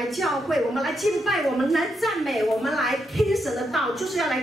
来教会，我们来敬拜，我们来赞美，我们来听神的道，就是要来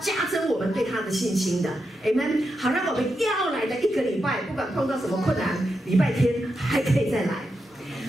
加增我们对他的信心的。Amen。好，让我们要来的一个礼拜，不管碰到什么困难，礼拜天还可以再来，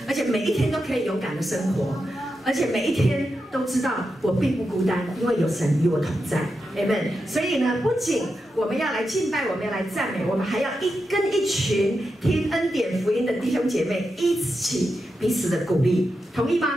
而且每一天都可以勇敢的生活。而且每一天都知道我并不孤单，因为有神与我同在，Amen。所以呢，不仅我们要来敬拜，我们要来赞美，我们还要一跟一群听恩典福音的弟兄姐妹一起彼此的鼓励，同意吗？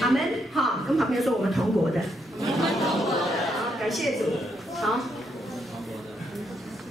阿门。好，跟旁边说我们同国的，我们同国的。好，感谢主。好，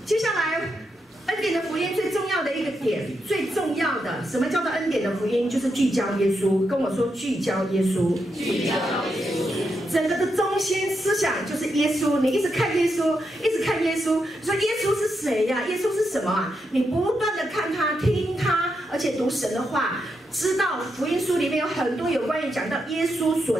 接下来。恩典的福音最重要的一个点，最重要的，什么叫做恩典的福音？就是聚焦耶稣。跟我说，聚焦耶稣。聚焦耶稣。整个的中心思想就是耶稣。你一直看耶稣，一直看耶稣。说耶稣是谁呀？耶稣是什么啊？你不断的看他，听他，而且读神的话，知道福音书里面有很多有关于讲到耶稣所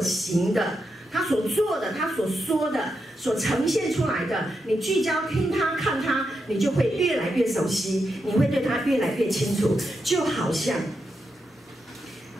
行的。他所做的，他所说的，所呈现出来的，你聚焦听他看他，你就会越来越熟悉，你会对他越来越清楚。就好像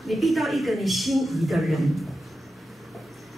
你遇到一个你心仪的人，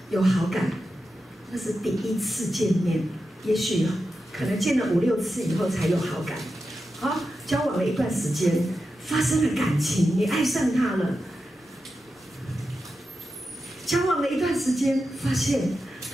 有好感，那是第一次见面，也许可能见了五六次以后才有好感。好，交往了一段时间，发生了感情，你爱上他了。交往了一段时间，发现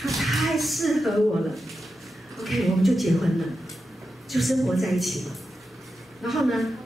他太适合我了，OK，我们就结婚了，就生活在一起了。然后呢，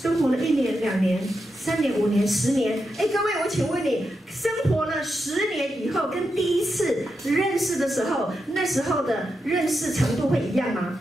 生活了一年、两年、三年、五年、十年。哎，各位，我请问你，生活了十年以后，跟第一次认识的时候，那时候的认识程度会一样吗？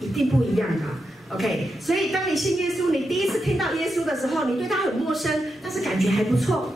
一定不一样的。OK，所以当你信耶稣，你第一次听到耶稣的时候，你对他很陌生，但是感觉还不错。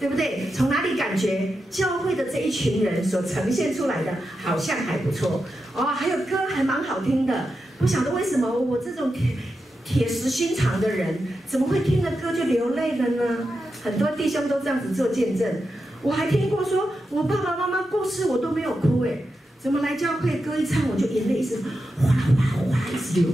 对不对？从哪里感觉教会的这一群人所呈现出来的好像还不错哦，还有歌还蛮好听的。不晓得为什么我这种铁铁石心肠的人，怎么会听了歌就流泪了呢？很多弟兄都这样子做见证。我还听过说，我爸爸妈妈过世我都没有哭哎，怎么来教会歌一唱我就眼泪一直哗啦哗啦哗啦一直流。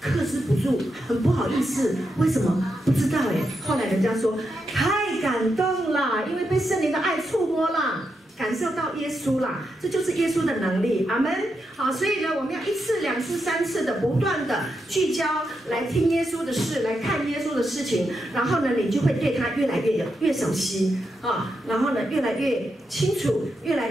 克制不住，很不好意思，为什么？不知道哎。后来人家说太感动了，因为被圣灵的爱触摸了，感受到耶稣了，这就是耶稣的能力。阿门。好，所以呢，我们要一次、两次、三次的不断的聚焦来听耶稣的事，来看耶稣的事情，然后呢，你就会对他越来越有越熟悉啊，然后呢，越来越清楚，越来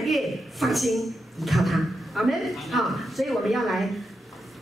越放心依靠他。阿门。好，所以我们要来。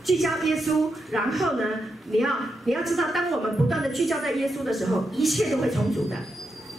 聚焦耶稣，然后呢，你要你要知道，当我们不断的聚焦在耶稣的时候，一切都会重组的，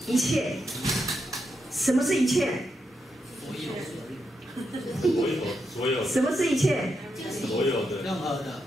一切。什么是一切？所有，所有，所有。什么是一切？所有的，任何的。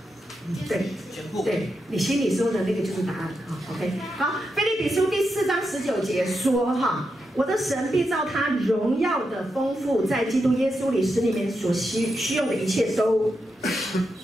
对，全部。对，你心里说的那个就是答案。好，OK。好，菲利比书第四章十九节说哈。我的神必照他荣耀的丰富，在基督耶稣里使你们所需需用的一切都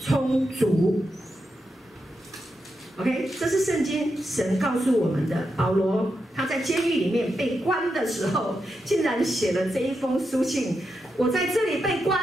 充足。OK，这是圣经神告诉我们的。保罗他在监狱里面被关的时候，竟然写了这一封书信。我在这里被关，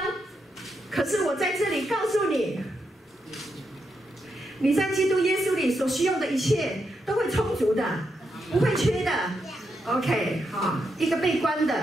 可是我在这里告诉你，你在基督耶稣里所需要的一切都会充足的，不会缺的。OK，好，一个被关的，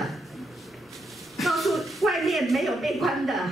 告诉外面没有被关的，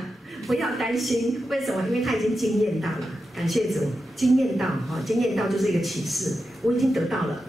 不要担心。为什么？因为他已经经验到了。感谢主，经验到哈，经验到就是一个启示，我已经得到了。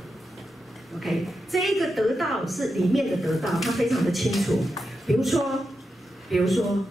OK，这一个得到是里面的得到，他非常的清楚。比如说，比如说，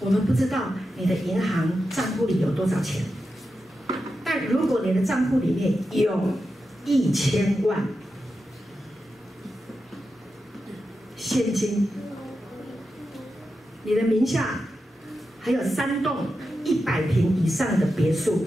我们不知道你的银行账户里有多少钱，但如果你的账户里面有一千万。现金，你的名下还有三栋一百平以上的别墅。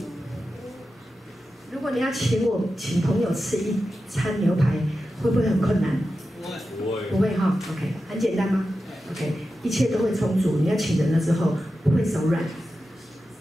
如果你要请我请朋友吃一餐牛排，会不会很困难？不会，不会哈。OK，很简单吗？OK，一切都会充足。你要请人的时候不会手软，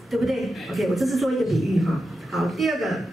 对不对？OK，我这是做一个比喻哈。好，第二个。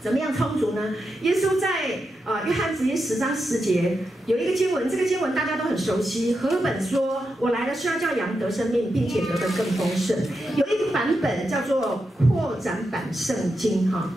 怎么样充足呢？耶稣在啊、啊、约翰福音十章十节有一个经文，这个经文大家都很熟悉。和本说：“我来了是要叫羊得生命，并且得的更丰盛。”有一个版本叫做扩展版圣经哈。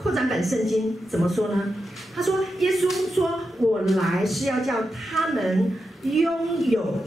扩展版圣经怎么说呢？他说：“耶稣说，我来是要叫他们拥有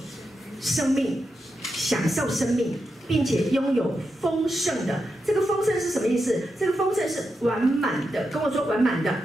生命，享受生命，并且拥有丰盛的。这个丰盛是什么意思？这个丰盛是完满的。跟我说完满的，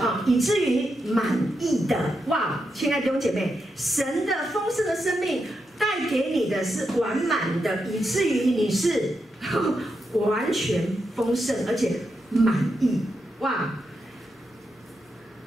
啊，以至于满意的。哇，亲爱的弟兄姐妹，神的丰盛的生命带给你的是完满的，以至于你是 完全丰盛，而且满意。哇！”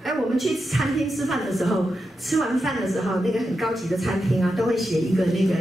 哎，我们去餐厅吃饭的时候，吃完饭的时候，那个很高级的餐厅啊，都会写一个那个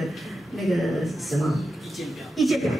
那个什么意见表。意见表，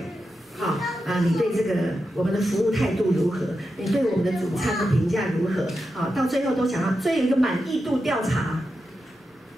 好啊，你对这个我们的服务态度如何？你对我们的主餐的评价如何？好，到最后都想要最后一个满意度调查，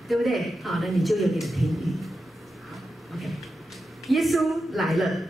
对不对？好，那你就有你的评语。好，OK，耶稣来了，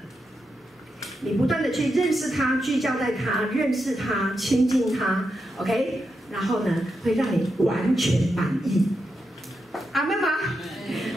你不断的去认识他，聚焦在他，认识他，亲近他，OK。然后呢，会让你完全满意。阿们吗？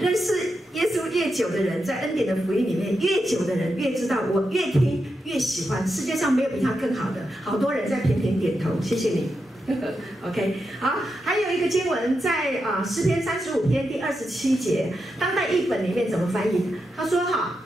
认识耶稣越久的人，在恩典的福音里面越久的人，越知道我越听越喜欢。世界上没有比他更好的。好多人在频频点头，谢谢你。OK，好，还有一个经文在啊诗篇三十五篇第二十七节，当代译本里面怎么翻译？他说：“哈，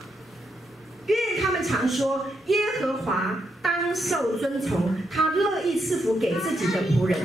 愿他们常说耶和华。”当受尊崇，他乐意赐福给自己的仆人。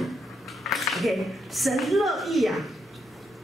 OK，神乐意啊，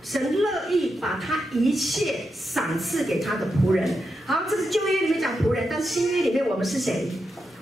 神乐意把他一切赏赐给他的仆人。好，这是旧约里面讲仆人，但新约里面我们是谁？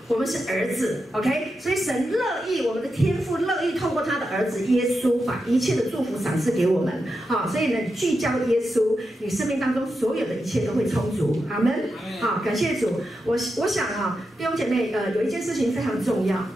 我们是儿子，OK，所以神乐意，我们的天父乐意透过他的儿子耶稣，把一切的祝福赏赐给我们。好，所以呢，聚焦耶稣，你生命当中所有的一切都会充足。阿门。好，感谢主。我我想啊，弟兄姐妹，呃，有一件事情非常重要，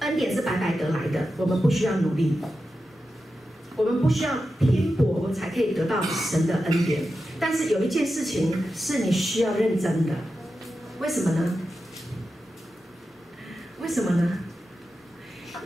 恩典是白白得来的，我们不需要努力，我们不需要拼搏，我们才可以得到神的恩典。但是有一件事情是你需要认真的，为什么呢？为什么呢？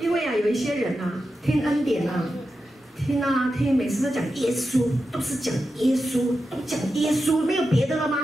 因为啊，有一些人啊，听恩典啊，听啊听，每次都讲耶稣，都是讲耶稣，都讲耶稣，没有别的了吗？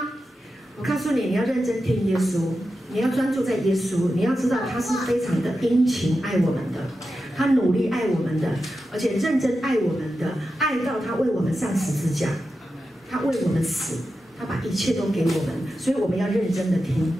我告诉你，你要认真听耶稣，你要专注在耶稣，你要知道他是非常的殷勤爱我们的，他努力爱我们的，而且认真爱我们的，爱到他为我们上十字架，他为我们死，他把一切都给我们，所以我们要认真的听。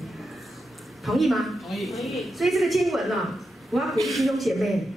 同意吗？同意。同意。所以这个经文呢、啊，我要鼓励弟兄姐妹，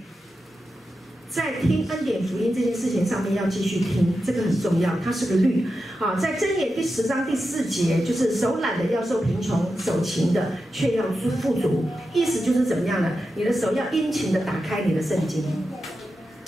在听恩典福音这件事情上面要继续听，这个很重要，它是个律。好，在箴言第十章第四节，就是手懒的要受贫穷，手勤的却要富足。意思就是怎么样呢？你的手要殷勤的打开你的圣经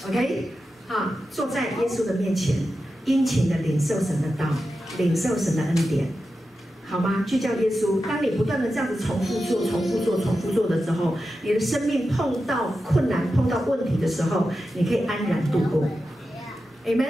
，OK？好，坐在耶稣的面前，殷勤的领受神的道，领受神的恩典。好吗？聚焦耶稣。当你不断的这样子重复做、重复做、重复做的时候，你的生命碰到困难、碰到问题的时候，你可以安然度过。Amen。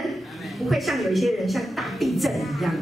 不会像有一些人像大地震一样，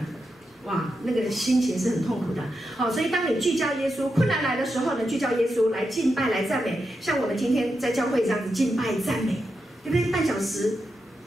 哇，那个心情是很痛苦的。好，所以当你聚焦耶稣，困难来的时候呢，聚焦耶稣来敬拜、来赞美，像我们今天在教会这样子敬拜、赞美，对不对？半小时，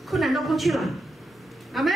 困难都过去了。阿门。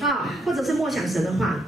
啊，或者是默想神的话。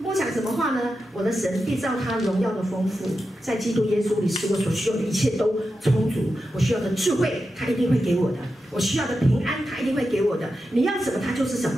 默想什么话呢？我的神必照他荣耀的丰富，在基督耶稣里，使我所需要的一切都充足。我需要的智慧，他一定会给我的；我需要的平安，他一定会给我的。你要什么，他就是什么。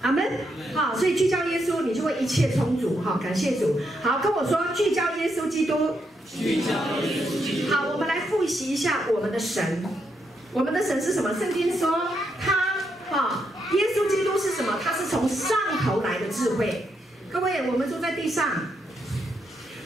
阿门。好，所以聚焦耶稣，你就会一切充足。好，感谢主。好，跟我说，聚焦耶稣基督。聚焦耶稣基督。好，我们来复习一下我们的神。我们的神是什么？圣经说他，哈，耶稣基督是什么？他是从上头来的智慧。各位，我们坐在地上，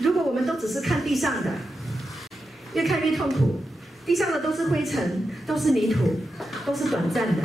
如果我们都只是看地上的，越看越痛苦。地上的都是灰尘，都是泥土，都是短暂的，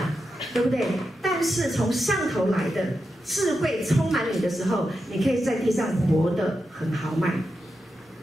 对不对？但是从上头来的智慧充满你的时候，你可以在地上活得很豪迈，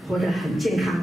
活得很健康，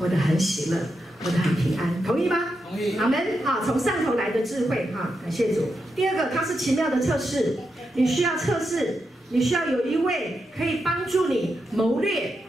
活得很喜乐，活得很平安。同意吗？同意。阿门。啊，从上头来的智慧，哈，感谢主。第二个，它是奇妙的测试，你需要测试。你需要有一位可以帮助你谋略，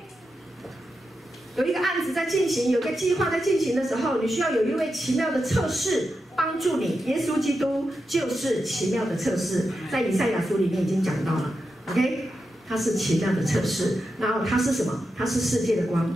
有一个案子在进行，有个计划在进行的时候，你需要有一位奇妙的测试帮助你。耶稣基督就是奇妙的测试，在以赛亚书里面已经讲到了。OK，他是奇妙的测试，然后他是什么？他是世界的光。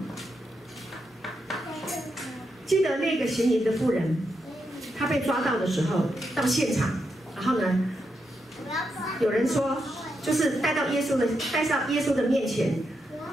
记得那个行淫的妇人，他被抓到的时候，到现场，然后呢，有人说，就是带到耶稣的，带上耶稣的面前，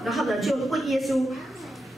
然后呢，就问耶稣，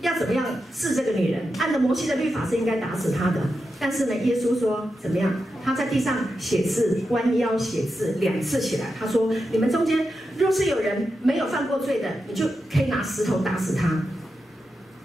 要怎么样治这个女人？按照摩西的律法是应该打死她的，但是呢，耶稣说怎么样？他在地上写字，弯腰写字，两次起来，他说：你们中间若是有人没有犯过罪的，你就可以拿石头打死他。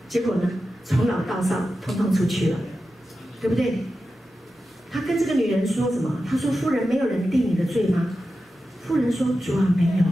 结果呢，从老到少，通通出去了，对不对？他跟这个女人说什么？他说：“夫人，没有人定你的罪吗？”妇人说：“主啊，没有。”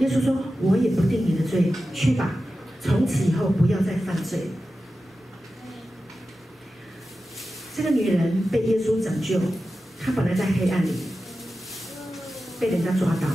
耶稣说：“我也不定你的罪，去吧，从此以后不要再犯罪。”这个女人被耶稣拯救，她本来在黑暗里，被人家抓到，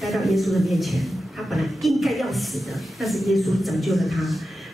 带到耶稣的面前，她本来应该要死的，但是耶稣拯救了她。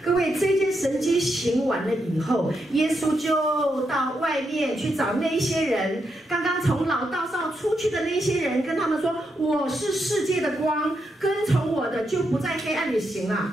各位，这件神迹行完了以后，耶稣就到外面去找那些人，刚刚从老道上出去的那些人，跟他们说：“我是世界的光，跟从我的就不在黑暗里行了。”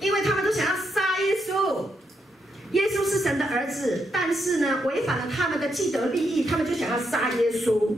因为他们都想要杀耶稣，耶稣是神的儿子，但是呢，违反了他们的既得利益，他们就想要杀耶稣。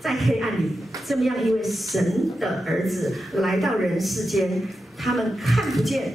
在黑暗里，这么样一位神的儿子来到人世间。他们看不见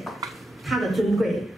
他的尊贵，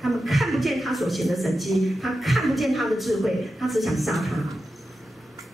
他们看不见他所行的神迹，他看不见他的智慧，他只想杀他。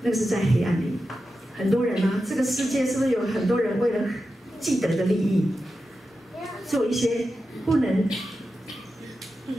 那个是在黑暗里，很多人呢，这个世界是不是有很多人为了既得的利益，做一些不能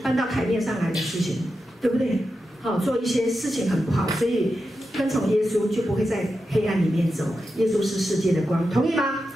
搬到台面上来的事情，对不对？好，做一些事情很不好，所以跟从耶稣就不会在黑暗里面走。耶稣是世界的光，同意吗？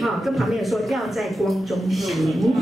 好，跟旁边说，要在光中行。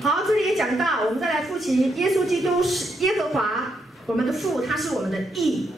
好，这里也讲到，我们再来复习，耶稣基督是耶和华，我们的父，他是我们的义。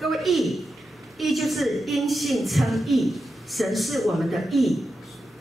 各位义，义就是因信称义，神是我们的义。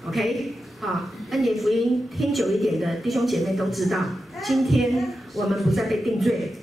OK，好，恩典福音听久一点的弟兄姐妹都知道，今天我们不再被定罪，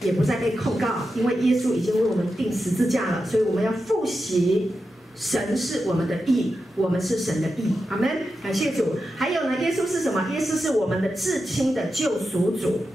也不再被控告，因为耶稣已经为我们钉十字架了，所以我们要复习。神是我们的义，我们是神的义，阿门。感谢主。还有呢，耶稣是什么？耶稣是我们的至亲的救赎主。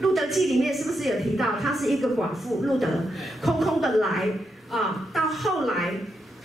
路德记里面是不是有提到，他是一个寡妇，路德空空的来啊，到后来。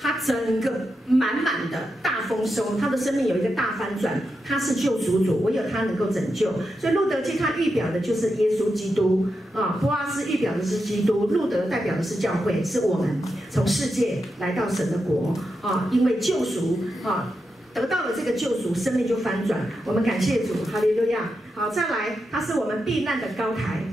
他整个满满的大丰收，他的生命有一个大翻转。他是救赎主，唯有他能够拯救。所以路德记他预表的就是耶稣基督啊，波阿斯预表的是基督，路德代表的是教会，是我们从世界来到神的国啊，因为救赎啊，得到了这个救赎，生命就翻转。我们感谢主，哈利路亚。好，再来，他是我们避难的高台。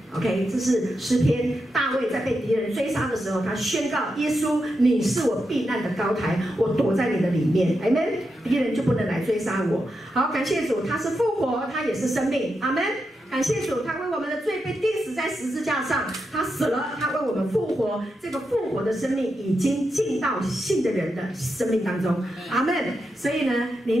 OK，这是诗篇。大卫在被敌人追杀的时候，他宣告：“耶稣，你是我避难的高台，我躲在你的里面。”阿门。敌人就不能来追杀我。好，感谢主，他是复活，他也是生命。阿门。感谢主，他为我们的罪被钉死在十字架上，他死了，他为我们复活。这个复活的生命已经进到信的人的生命当中。阿门。所以呢，你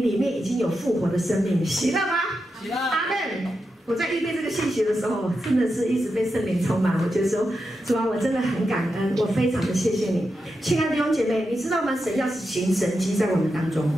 里面已经有复活的生命，喜乐吗？喜乐。阿门。我在预备这个信息的时候，真的是一直被圣灵充满。我觉得说，主啊，我真的很感恩，我非常的谢谢你，亲爱的弟兄姐妹，你知道吗？神要是行神迹在我们当中，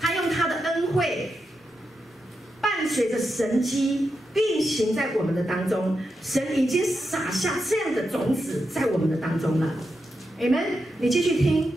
他用他的恩惠，伴随着神迹运行在我们的当中，神已经撒下这样的种子在我们的当中了。Amen，你继续听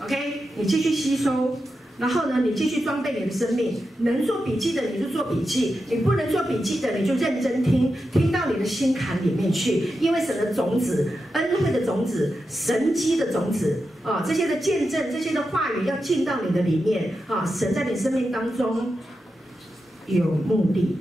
，OK，你继续吸收。然后呢，你继续装备你的生命。能做笔记的你就做笔记，你不能做笔记的你就认真听，听到你的心坎里面去。因为神的种子、恩惠的种子、神迹的种子啊，这些的见证、这些的话语要进到你的里面啊。神在你生命当中有目的，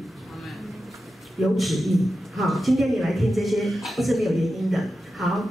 有旨意。好，今天你来听这些不是没有原因的。好，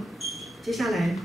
接下来。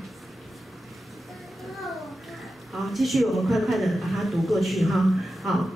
好，继续，我们快快的把它读过去哈。好，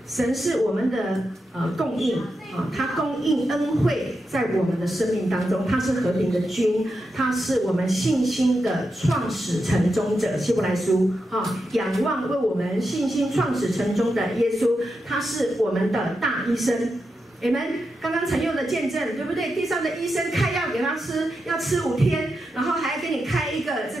神是我们的呃供应啊，他供应恩惠在我们的生命当中，他是和平的君，他是我们信心的创始成终者。希伯来书啊，仰望为我们信心创始成终的耶稣，他是我们的大医生。你们刚刚陈佑的见证，对不对？地上的医生开药给他吃，要吃五天，然后还给你开一个这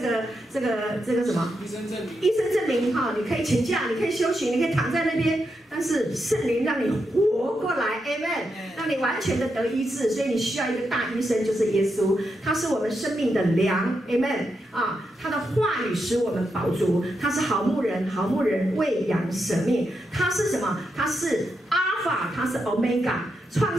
个这个这个什么？医生证明。医生证明哈，你可以请假，你可以休息，你可以躺在那边，但是圣灵让你活过来，Amen，让你完全的得医治。所以你需要一个大医生，就是耶稣，他是我们生命的粮，Amen。啊，他的话语使我们饱足，他是好牧人，好牧人喂养舍命，他是什么？他是阿。法，他是 Omega。创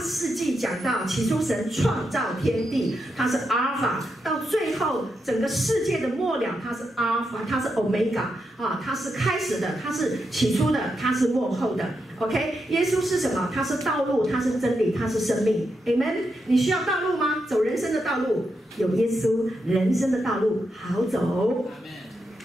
世纪讲到起初神创造天地，它是阿尔法。到最后整个世界的末了，它是阿尔法，它是 Omega 啊，它是开始的，它是起初的，它是末后的。OK，耶稣是什么？他是道路，他是真理，他是生命。Amen。你需要道路吗？走人生的道路，有耶稣，人生的道路好走，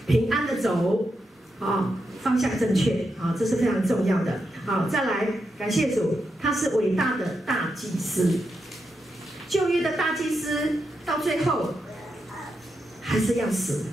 平安的走，啊。方向正确，好，这是非常重要的。好，再来，感谢主，他是伟大的大祭司。旧约的大祭司到最后还是要死，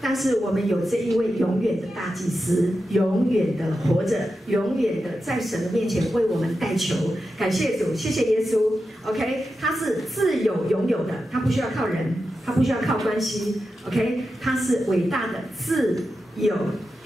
但是我们有这一位永远的大祭司，永远的活着，永远的在神的面前为我们代求。感谢主，谢谢耶稣。OK，他是自有永有的，他不需要靠人，他不需要靠关系。OK，他是伟大的自有。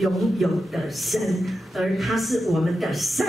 拥有的神，而他是我们的神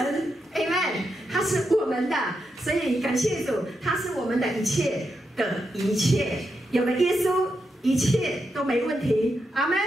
，Amen。他是我们的，所以感谢主，他是我们的一切的一切。有了耶稣，一切都没问题。阿门。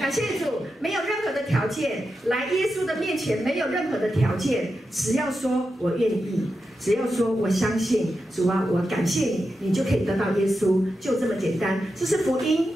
感谢主，没有任何的条件，来耶稣的面前没有任何的条件，只要说我愿意，只要说我相信主啊，我感谢你，你就可以得到耶稣，就这么简单。这是福音，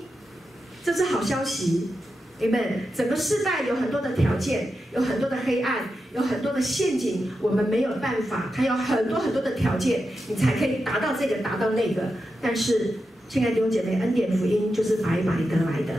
这是好消息。你们整个世代有很多的条件，有很多的黑暗，有很多的陷阱，我们没有办法。它有很多很多的条件，你才可以达到这个，达到那个。但是，亲爱的弟兄姐妹，恩典福音就是白白得来的。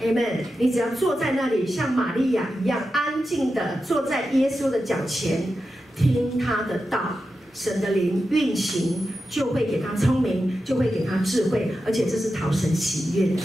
Amen。你只要坐在那里，像玛利亚一样安静的坐在耶稣的脚前，听他的道，神的灵运行，就会给他聪明，就会给他智慧，而且这是讨神喜悦的。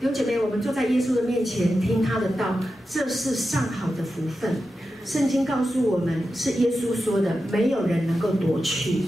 有姐妹，我们坐在耶稣的面前听他的道，这是上好的福分。圣经告诉我们，是耶稣说的，没有人能够夺去，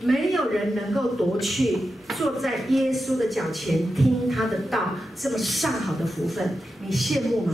没有人能够夺去坐在耶稣的脚前听他的道，这么上好的福分，你羡慕吗？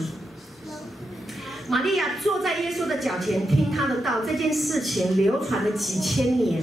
玛利亚坐在耶稣的脚前听他的道，这件事情流传了几千年。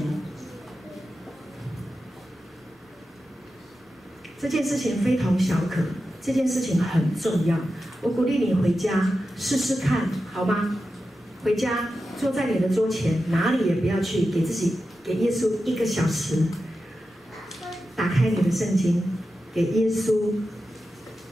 这件事情非同小可。这件事情很重要，我鼓励你回家试试看，好吗？回家坐在你的桌前，哪里也不要去，给自己给耶稣一个小时，打开你的圣经，给耶稣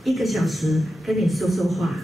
一个小时跟你说说话，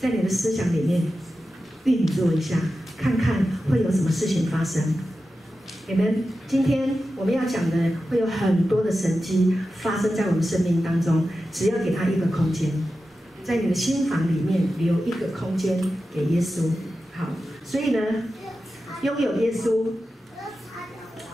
在你的思想里面运作一下，看看会有什么事情发生。你们今天我们要讲的会有很多的神迹发生在我们生命当中，只要给他一个空间，在你的心房里面留一个空间给耶稣。好，所以呢，拥有耶稣，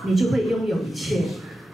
你就会拥有一切。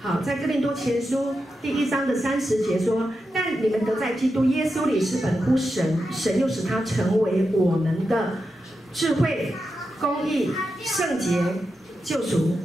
好，在哥林多前书第一章的三十节说：“但你们得在基督耶稣里是本乎神，神又使他成为我们的智慧、公义、圣洁。”救赎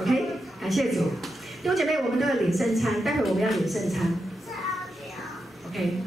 ，OK，感谢主。弟兄姐妹，我们都要领圣餐，待会我们要领圣餐。OK，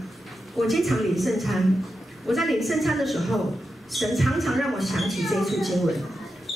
我经常领圣餐。我在领圣餐的时候，神常常让我想起这一处经文：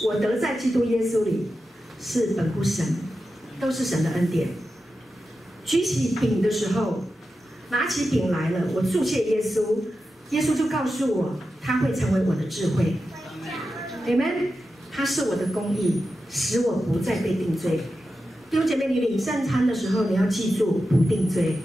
我得在基督耶稣里，是本乎神，都是神的恩典。举起饼的时候，拿起饼来了，我祝谢耶稣，耶稣就告诉我，他会成为我的智慧。Amen。他是我的公义，使我不再被定罪。弟兄姐妹，你领圣餐的时候，你要记住不定罪。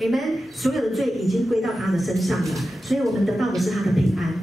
你们所有的罪已经归到他的身上了，所以我们得到的是他的平安。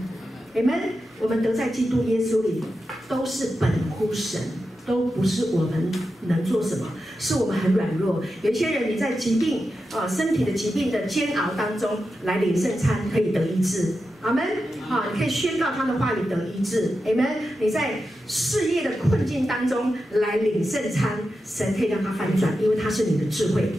你们我们得在基督耶稣里，都是本乎神，都不是我们能做什么，是我们很软弱。有些人你在疾病啊，身体的疾病的煎熬当中来领圣餐，可以得医治。阿门！好，你可以宣告他的话语得医治。阿门！你在事业的困境当中来领圣餐，神可以让他翻转，因为他是你的智慧。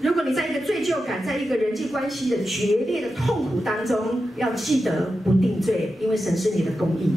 如果你在一个罪疚感，在一个人际关系的决裂的痛苦当中，要记得不定罪，因为神是你的公义。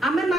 阿门吗？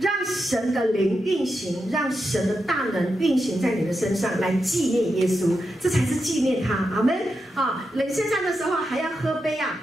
让神的灵运行，让神的大能运行在你的身上，来纪念耶稣，这才是纪念他。阿门。啊，领圣餐的时候还要喝杯啊，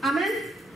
阿门，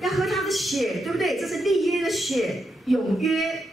要喝他的血，对不对？这是立约的血，永约。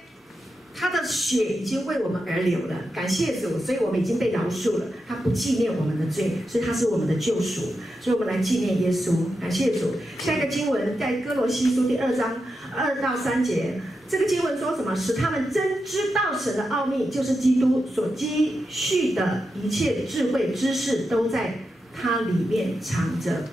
他的血已经为我们而流了，感谢主，所以我们已经被饶恕了。他不纪念我们的罪，所以他是我们的救赎。所以我们来纪念耶稣，感谢主。下一个经文在哥罗西书第二章二到三节，这个经文说什么？使他们真知道神的奥秘，就是基督所积蓄的一切智慧知识，都在他里面藏着。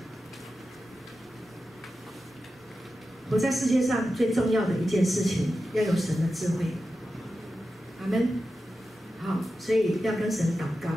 活在世界上最重要的一件事情，要有神的智慧。阿门。好，所以要跟神祷告。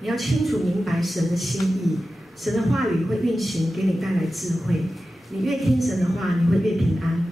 你要清楚明白神的心意，神的话语会运行，给你带来智慧。你越听神的话，你会越平安，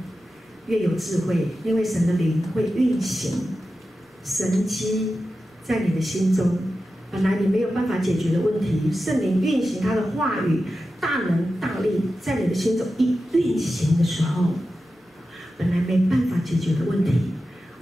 越有智慧，因为神的灵会运行神机在你的心中。本来你没有办法解决的问题，圣灵运行他的话语，大能大力在你的心中一运行的时候，本来没办法解决的问题。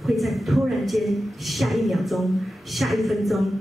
会在突然间，下一秒钟、下一分钟、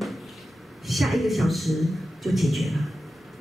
下一个小时就解决了，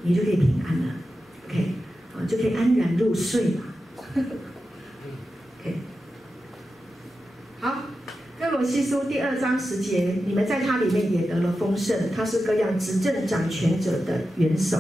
你就可以平安了，OK，啊，就可以安然入睡嘛，OK，好，哥罗西书第二章十节，你们在他里面也得了丰盛，他是各样执政掌权者的元首，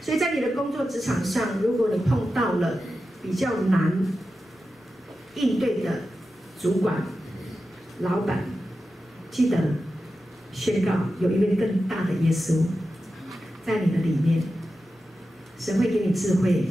所以在你的工作职场上，如果你碰到了比较难应对的主管，老板，记得宣告有一位更大的耶稣在你的里面，神会给你智慧，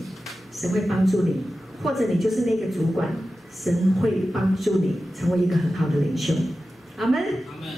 神会帮助你，或者你就是那个主管，神会帮助你成为一个很好的领袖。阿门。阿门。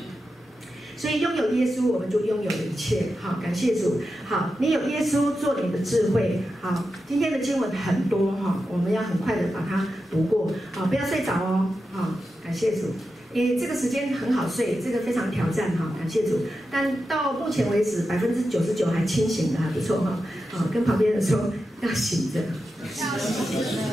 所以拥有耶稣，我们就拥有了一切。好，感谢主。好，你有耶稣做你的智慧。好，今天的经文很多哈，我们要很快的把它读过。好，不要睡着哦。好，感谢主。诶，这个时间很好睡，这个非常挑战哈，感谢主。但到目前为止，百分之九十九还清醒的，还不错哈。啊，跟旁边人说。要醒着。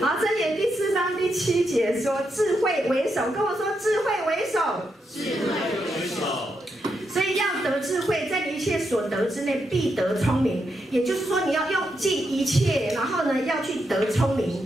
好，箴言第四章第七节说：“智慧为首。”跟我说：“智慧为首。”智慧为首。所以要得智慧，在你一切所得之内必得聪明。也就是说，你要用尽一切，然后呢，要去得聪明。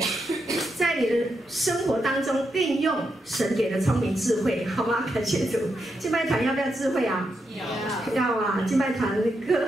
在你的生活当中运用神给的聪明智慧，好吗？感谢主。敬拜团要不要智慧啊？要。要啊！敬拜团那个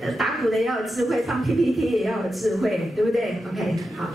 呃打鼓的要有智慧，放 PPT 也要有智慧，对不对？OK，好。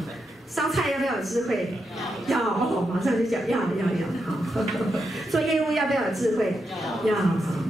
烧菜要不要有智慧？要。要哦，马上就讲要要要。好。做业务要不要有智慧？要。要。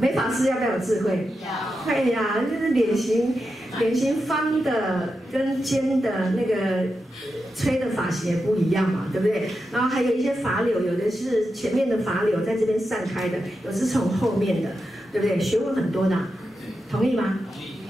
美发师要不要有智慧？要。哎呀，就是脸型脸型方的跟尖的那个。吹的发型也不一样嘛，对不对？然后还有一些发柳，有的是前面的发柳在这边散开的，有的是从后面的，对不对？学问很多的，同意吗？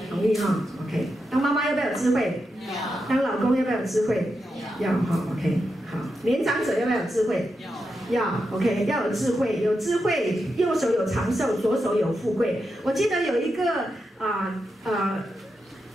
同意哈，OK。当妈妈要不要有智慧？要。当老公要不要有智慧？要。要哈，OK。好，年长者要不要有智慧？要。要，OK。要有智慧，有智慧，右手有长寿，左手有富贵。我记得有一个啊啊，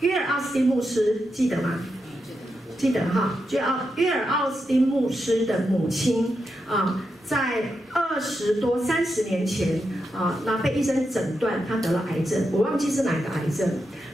约尔奥斯汀牧师，记得吗？记得哈，就奥约尔奥斯汀牧师的母亲啊，在二十多三十年前啊，那被医生诊断他得了癌症，我忘记是哪个癌症，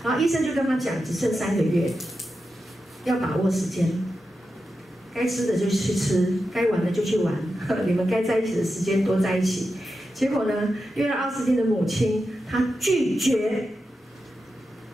然后医生就跟他讲，只剩三个月，要把握时间，该吃的就去吃，该玩的就去玩，你们该在一起的时间多在一起。结果呢，约尔奥斯汀的母亲她拒绝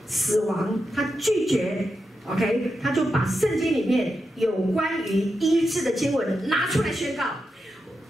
死亡，她拒绝。OK，他就把圣经里面有关于医治的经文拿出来宣告。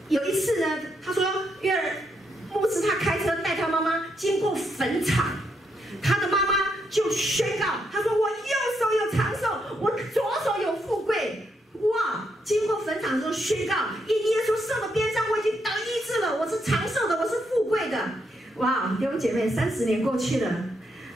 有一次呢，他说，约尔牧师他开车带他妈妈经过坟场，他的妈妈就宣告，他说：“我右手有长寿，我左手有富贵。”哇！经过坟场的时候宣告，因耶稣受的鞭伤，我已经得医治了，我是长寿的，我是富贵的。哇！弟兄姐妹，三十年过去了，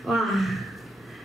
哇！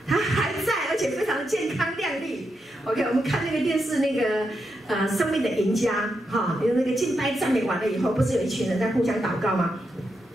他还在，而且非常的健康靓丽。OK，我们看那个电视，那个呃，生命的赢家，哈，有那个敬拜赞美完了以后，不是有一群人在互相祷告吗？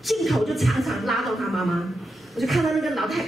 镜头就常常拉到他妈妈，我就看到那个老太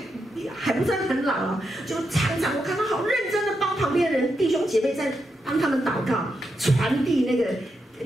还不算很老了，就常常我看他好认真的帮旁边的人弟兄姐妹在帮他们祷告，传递那个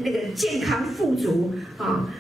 那个健康富足啊，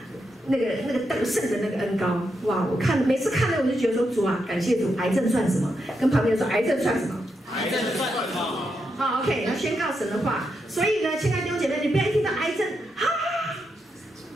那个那个得胜的那个恩高，哇！我看每次看了我就觉得说主啊，感谢主，癌症算什么？跟旁边人说癌症算什么？癌症算什么？好，OK，要宣告神的话。所以呢，亲爱的弟兄姐妹，你不要一听到癌症，哈，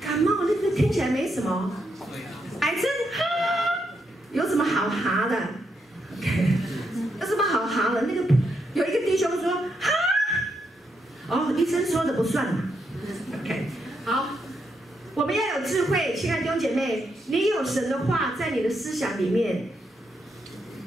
感冒那个听起来没什么，癌症哈，有什么好哈的？OK，有什么好哈的？那个有一个弟兄说哈，哦，医生说的不算嘛。OK，好，我们要有智慧，亲爱的弟兄姐妹，你有神的话在你的思想里面。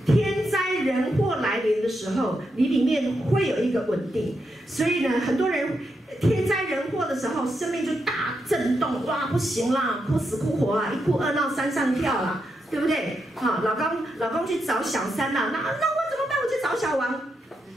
天灾人祸来临的时候，你里面会有一个稳定。所以呢，很多人天灾人祸的时候，生命就大震动，哇，不行啦，哭死哭活啊，一哭二闹三上吊啦，对不对？啊，老公老公去找小三啦，那那我怎么办？我去找小王，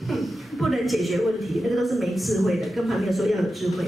不能解决问题，那个都是没智慧的。跟旁边说要有智慧。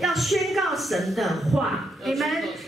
要宣告神的话，你们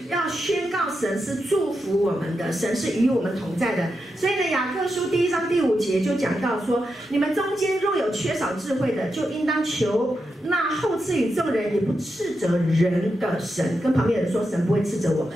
要宣告神是祝福我们的，神是与我们同在的。所以呢，雅各书第一章第五节就讲到说：你们中间若有缺少智慧的，就应当求那后赐与众人也不斥责人的神。跟旁边人说，神不会斥责我们。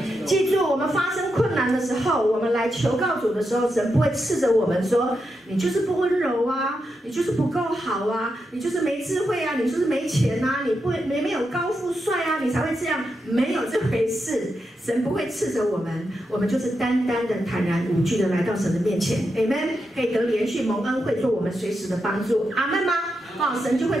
记住，我们发生困难的时候，我们来求告主的时候，神不会斥责我们说：你就是不温柔啊，你就是不够好啊，你就是没智慧啊，你就。是没钱呐，你不没没有高富帅啊，你才会这样，没有这回事。神不会斥责我们，我们就是单单的坦然无惧的来到神的面前，Amen。可以得连续蒙恩惠，做我们随时的帮助，阿门吗？哦，神就会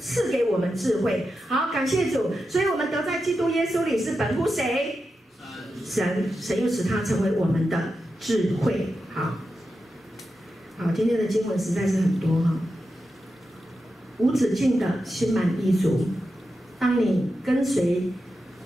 赐给我们智慧。好，感谢主。所以我们得在基督耶稣里是本乎谁？神，神又使他成为我们的智慧。好，好，今天的经文实在是很多哈。无止境的心满意足。当你跟随、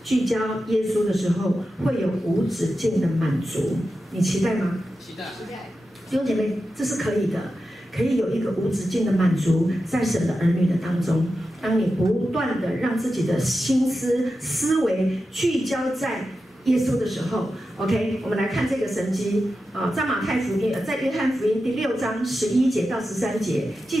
聚焦耶稣的时候，会有无止境的满足。你期待吗？期待。期待。弟兄姐妹，这是可以的，可以有一个无止境的满足在神的儿女的当中。当你不断的让自己的心思、思维聚焦在耶稣的时候，OK，我们来看这个神迹啊，在马太福音，在约翰福音第六章十一节到十三节，记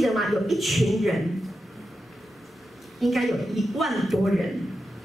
得吗？有一群人。应该有一万多人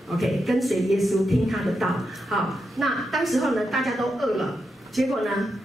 ，OK，跟随耶稣听他的道。好，那当时候呢，大家都饿了，结果呢，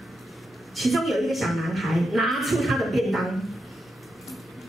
其中有一个小男孩拿出他的便当，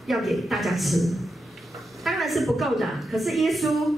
要给大家吃，当然是不够的。可是耶稣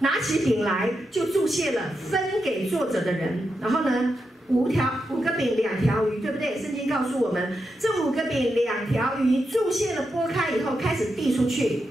拿起饼来就祝谢了，分给坐着的人。然后呢，五条五个饼两条鱼，对不对？圣经告诉我们，这五个饼两条鱼祝谢了，拨开以后开始递出去。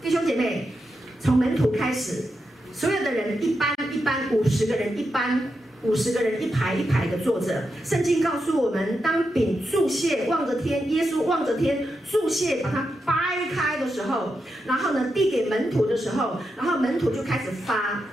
弟兄姐妹，从门徒开始，所有的人一班一班，五十个人一班，五十个人一排一排的坐着。圣经告诉我们，当饼祝谢，望着天，耶稣望着天祝谢，把它掰开的时候，然后呢，递给门徒的时候，然后门徒就开始发，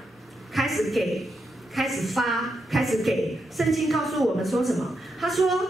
开始给，开始发，开始给。圣经告诉我们说什么？他说，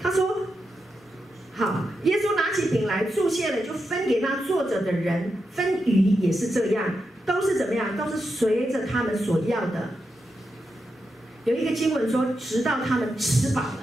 他说。好，耶稣拿起饼来，祝谢了，就分给那坐着的人。分鱼也是这样，都是怎么样？都是随着他们所要的。有一个经文说，直到他们吃饱了，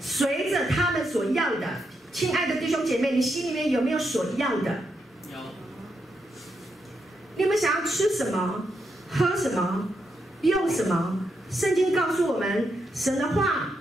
随着他们所要的。亲爱的弟兄姐妹，你心里面有没有所要的？有。你们想要吃什么？喝什么？用什么？圣经告诉我们，神的话。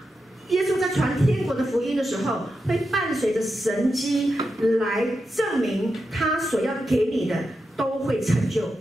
耶稣在传天国的福音的时候，会伴随着神迹来证明他所要给你的都会成就。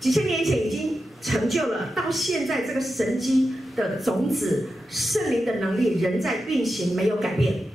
几千年前已经成就了，到现在这个神迹的种子、圣灵的能力仍在运行，没有改变。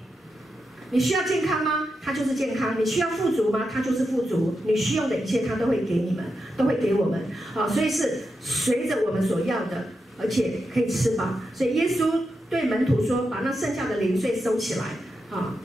你需要健康吗？他就是健康。你需要富足吗？他就是富足。你需要的一切，他都会给你们，都会给我们。好，所以是随着我们所要的，而且可以吃饱。所以耶稣。对门徒说：“把那剩下的零碎收起来，啊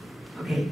，OK，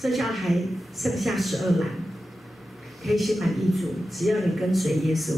剩下还剩下十二篮，可以心满意足。只要你跟随耶稣，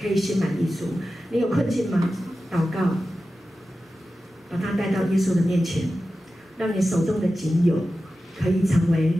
可以心满意足。你有困境吗？祷告，把它带到耶稣的面前，让你手中的仅有可以成为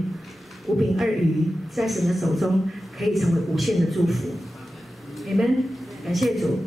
五饼二鱼，在神的手中可以成为无限的祝福。你们感谢主。”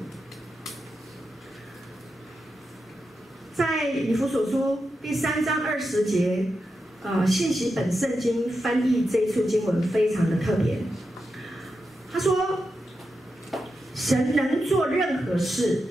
在以弗所书第三章二十节，呃信息本圣经翻译这一处经文非常的特别。他说，神能做任何事，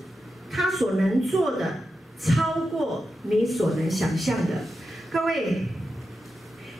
他所能做的超过你所能想象的。各位，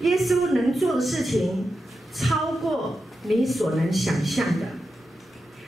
耶稣能做的事情超过你所能想象的，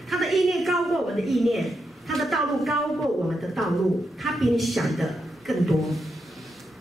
他的意念高过我们的意念，他的道路高过我们的道路，他比你想的更多，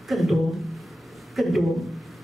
更多，更多。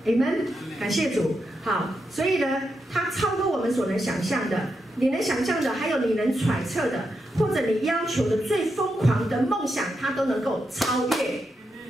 Amen，感谢主。好，所以呢，他超过我们所能想象的，你能想象的，还有你能揣测的，或者你要求的最疯狂的梦想，他都能够超越。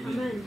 Amen。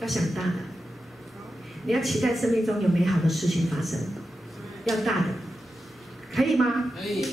要想大的，你要期待生命中有美好的事情发生，要大的，可以吗？可以，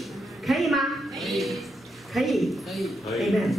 可以吗？可以，可以，可以，Amen。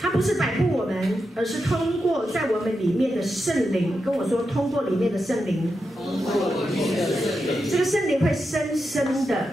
他不是摆布我们，而是通过在我们里面的圣灵跟我说，通过里面的圣灵，通过里面的圣灵，这个圣灵会深深的、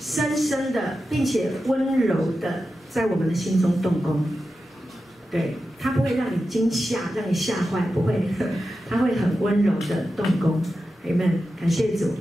深深的，并且温柔的在我们的心中动工。对，他不会让你惊吓，让你吓坏，不会，他会很温柔的动工。Amen，感谢主。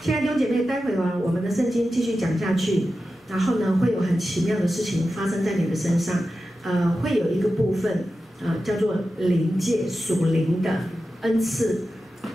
亲爱的弟兄姐妹，待会儿我们的圣经继续讲下去，然后呢，会有很奇妙的事情发生在你的身上。呃，会有一个部分，呃，叫做灵界属灵的恩赐，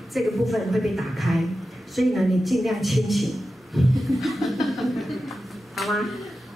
这个部分会被打开，所以呢，你尽量清醒，好吗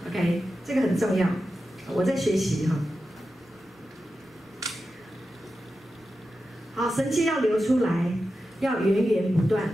？OK，这个很重要，我在学习哈。好，神迹要流出来，要源源不断，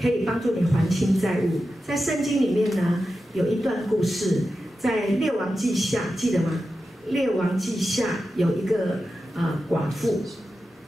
可以帮助你还清债务。在圣经里面呢，有一段故事，在列王记下，记得吗？列王记下有一个呃寡妇，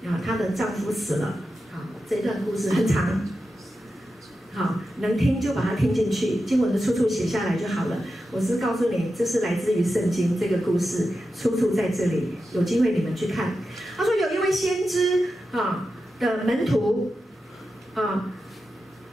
啊，她的丈夫死了。好，这段故事很长。好，能听就把它听进去，经文的出处写下来就好了。我是告诉你，这是来自于圣经这个故事，出处在这里，有机会你们去看。他说有一位先知。啊的门徒，啊，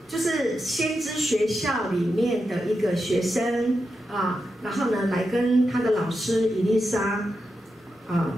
就是先知学校里面的一个学生啊，然后呢，来跟他的老师以利沙，啊，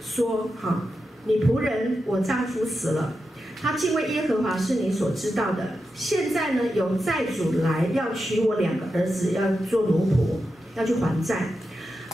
说哈，你仆人我丈夫死了，他敬畏耶和华是你所知道的，现在呢有债主来要娶我两个儿子，要做奴仆，要去还债，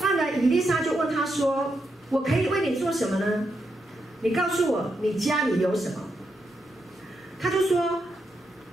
那呢以利沙就问他说，我可以为你做什么呢？你告诉我，你家里有什么？他就说，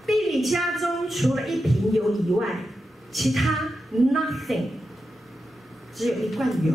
婢女家中除了一瓶油以外，其他 nothing，只有一罐油。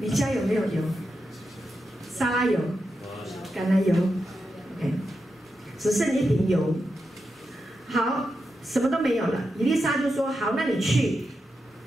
你家有没有油？沙拉油、橄榄油，OK，只剩一瓶油。好，什么都没有了。伊丽莎就说：好，那你去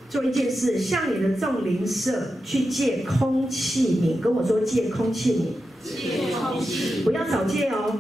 做一件事，向你的众邻舍去借空气皿，跟我说借空气皿。借空气，不要找借哦，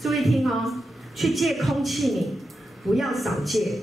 注意听哦，去借空气皿，不要少借。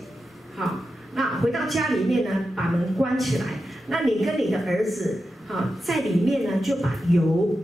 好，那回到家里面呢，把门关起来。那你跟你的儿子，啊，在里面呢，就把油，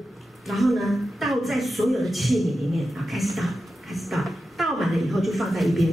然后呢，倒在所有的器皿里面，啊，开始倒，开始倒，倒满了以后就放在一边。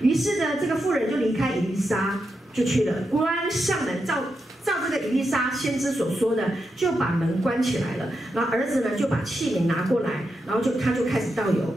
于是呢，这个妇人就离开以利沙，就去了，关上门，照。照这个以利沙先知所说的，就把门关起来了。然后儿子呢，就把器皿拿过来，然后就他就开始倒油。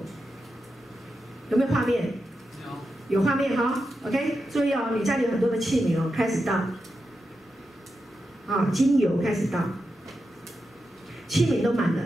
有没有画面？有。有画面哈，OK，注意哦，你家里有很多的器皿哦，开始倒。啊，精油开始倒，器皿都满了，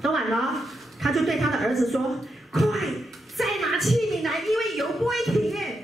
都满了。他就对他的儿子说：“快，再拿器皿来，因为油不会停耶，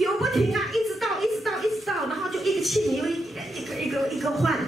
油不停啊，一直到，一直到，一直到，然后就。”一个器皿又一个一个一个一个换，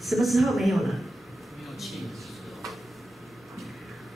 什么时候没有了？没有器皿。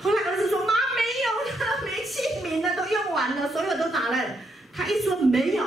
后来儿子说：“妈，没有了，没器皿了，都用完了，所有都拿了。”他一说没有，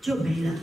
就没了。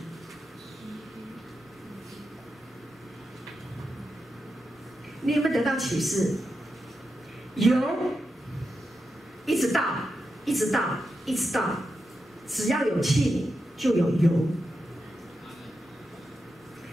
你有没有得到启示？油，一直到，一直倒，一直到，只要有气皿。就有油，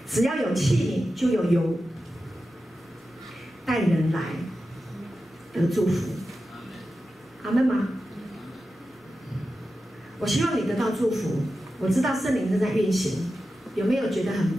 只要有气皿就有油，带人来得祝福，阿门吗？我希望你得到祝福，我知道圣灵正在运行，有没有觉得很？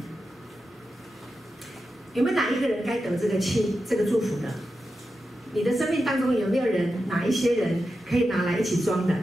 有没有哪一个人该得这个气、这个祝福的？你的生命当中有没有人？哪一些人可以拿来一起装的，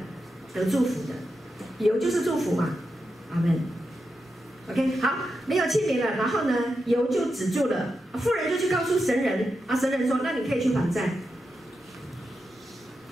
得祝福的？油就是祝福嘛，阿门。OK，好，没有器皿了，然后呢，油就止住了。富人就去告诉神人，啊，神人说：“那你可以去还债，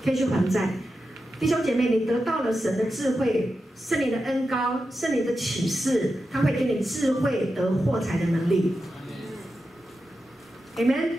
可以去还债。”弟兄姐妹，你得到了神的智慧、圣灵的恩高、圣灵的启示，他会给你智慧得获财的能力。Amen。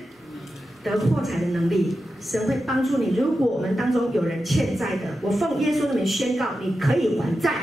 得破财的能力，神会帮助你。如果我们当中有人欠债的，我奉耶稣的名宣告，你可以还债。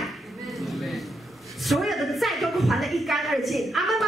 所有的债都会还得一干二净。阿门吗？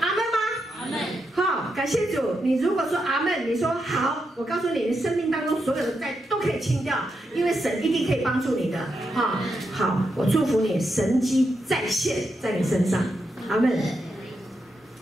阿门吗？阿门。好，感谢主。你如果说阿门，你说好，我告诉你，你生命当中所有的债都可以清掉，因为神一定可以帮助你的。哈，好，我祝福你，神迹再现在你身上。阿门。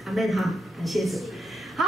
阿门。好，感谢主。好，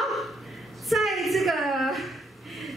在这个《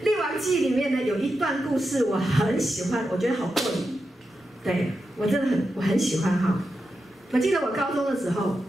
列王记》里面呢，有一段故事我很喜欢，我觉得好过瘾。对，我真的很我很喜欢哈。我记得我高中的时候，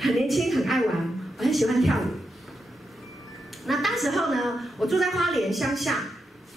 很年轻，很爱玩，我很喜欢跳舞。那当时候呢，我住在花莲乡下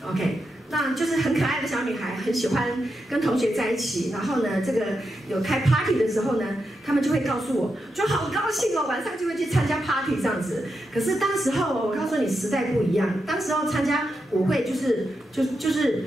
，OK。那就是很可爱的小女孩，很喜欢跟同学在一起。然后呢，这个有开 party 的时候呢，他们就会告诉我，就好高兴哦，晚上就会去参加 party 这样子。可是当时候，我告诉你，时代不一样。当时候参加舞会就是就就是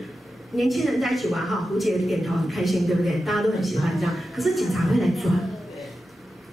年轻人在一起玩哈，胡姐点头很开心，对不对？大家都很喜欢这样。可是警察会来抓，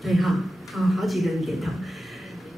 对哈，啊，好几个人点头，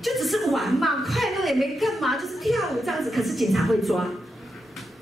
就只是玩嘛，快乐也没干嘛，就是跳舞这样子。可是警察会抓。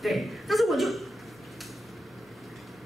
对，但是我就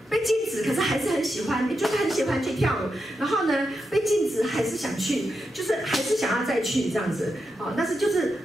被禁止，可是还是很喜欢，就是很喜欢去跳舞。然后呢，被禁止还是想去，就是还是想要再去这样子。哦，但是就是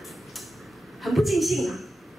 很不尽兴啊，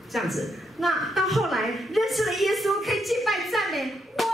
这样子。那到后来认识了耶稣，可以敬拜赞美，哇，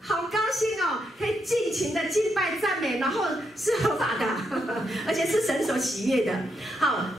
好高兴哦！可以尽情的敬拜赞美，然后是合法的，而且是神所喜悦的。好，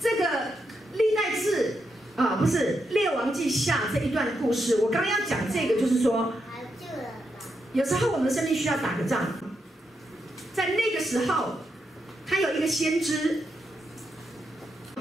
这个历代志。啊，不是《列王记下》这一段故事。我刚刚要讲这个，就是说，有时候我们的生命需要打个仗。在那个时候，他有一个先知，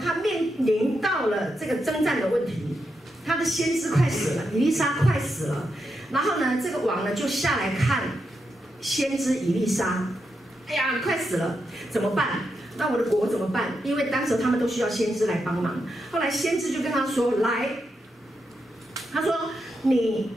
他面临到了这个征战的问题，他的先知快死了，伊丽莎快死了。然后呢，这个王呢就下来看先知伊丽莎，哎呀，你快死了，怎么办？那我的国怎么办？因为当时他们都需要先知来帮忙。后来先知就跟他说：“来，他说你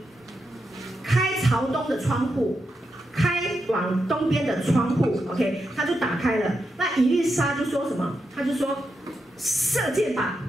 开朝东的窗户，开往东边的窗户，OK，他就打开了。那伊丽莎就说什么？他就说射箭吧，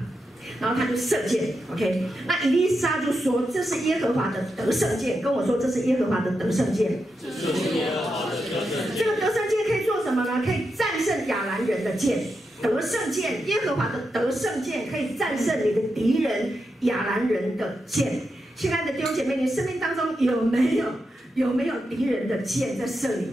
然后他就射箭，OK。那伊丽莎就说这是耶和华的得胜箭，跟我说这是耶和华的得胜箭。这是耶和华的得胜箭。这个得胜箭可以做什么呢？可以战胜亚兰人的剑，得胜剑，耶和华的得胜剑可以战胜你的敌人亚兰人的剑。亲爱的弟兄姐妹，你生命当中有没有有没有敌人的剑在这里？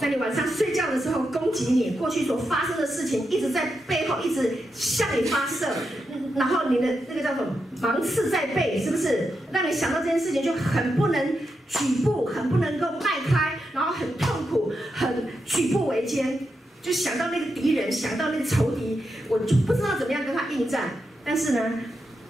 在你晚上睡觉的时候攻击你，过去所发生的事情一直在背后一直向你发射，然后你的那个叫做芒刺在背，是不是？让你想到这件事情就很不能举步，很不能够迈开，然后很痛苦，很举步维艰，就想到那个敌人，想到那个仇敌，我就不知道怎么样跟他应战。但是呢，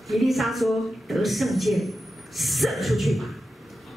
以利沙说得胜箭射出去吧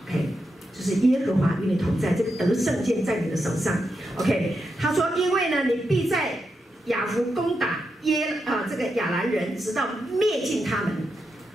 ，OK。就是耶和华与你同在，这个得胜剑在你的手上。OK，他说，因为呢，你必在亚弗攻打耶啊这个亚兰人，直到灭尽他们。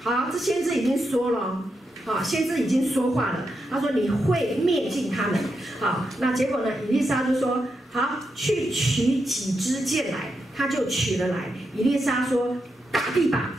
好，这先知已经说了，好，先知已经说话了。他说你会灭尽他们。好，那结果呢？以利沙就说，好，去取几支箭来，他就取了来。以利沙说，打地吧，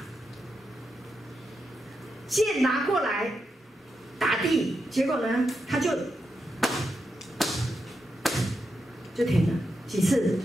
剑拿过来。打地，结果呢，他就就停了几次，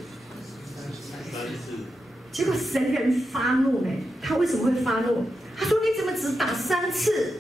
结果神人发怒呢，他为什么会发怒？他说：“你怎么只打三次？”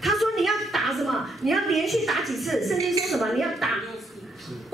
他说：“你要打什么？你要连续打几次？圣经说什么？你要打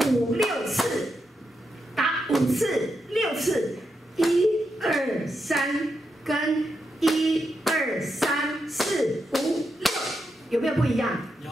五六次，打五次、六次，一二三跟一二三四。”有没有不一样？有。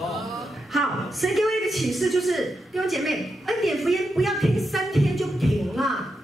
好，神给我一个启示，就是弟兄姐妹，恩典福音不要听三天就停了。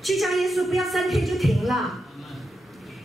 聚焦耶稣，不要三天就停了，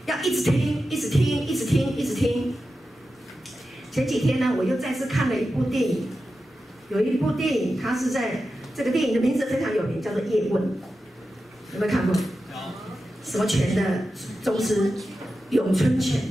要一直听，一直听，一直听，一直听。前几天呢，我又再次看了一部电影，有一部电影，它是在这个电影的名字非常有名，叫做《叶问》，有没有看过？有。什么拳的宗师？咏春拳。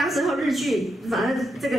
当时候日剧，反正这个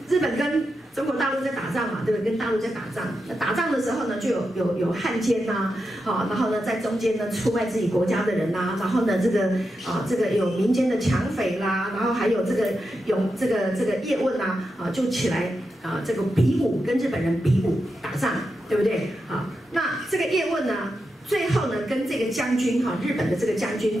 日本跟中国大陆在打仗嘛，对不对？跟大陆在打仗，那打仗的时候呢，就有有有汉奸呐，好，然后呢，在中间呢出卖自己国家的人呐，然后呢，这个啊，这个有民间的抢匪啦，然后还有这个有这个这个叶问呐，啊，就起来啊，这个比武跟日本人比武打仗，对不对？好，那这个叶问呢，最后呢，跟这个将军哈，日本的这个将军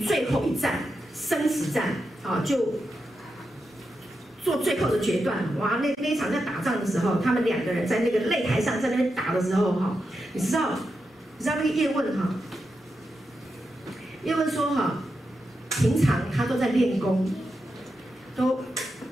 最后一战生死战啊，就。做最后的决断，哇！那那一场在打仗的时候，他们两个人在那个擂台上在那边打的时候，哈，你知道，你知道那个叶问哈，叶问说哈，平常他都在练功，都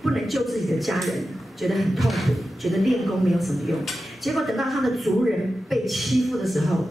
不能救自己的家人，觉得很痛苦，觉得练功没有什么用。结果等到他的族人被欺负的时候，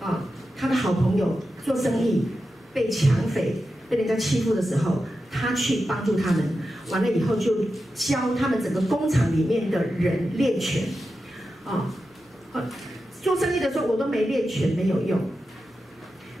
啊，他的好朋友做生意被抢匪被人家欺负的时候，他去帮助他们。完了以后就教他们整个工厂里面的人练拳，啊，做生意的时候我都没练拳没有用，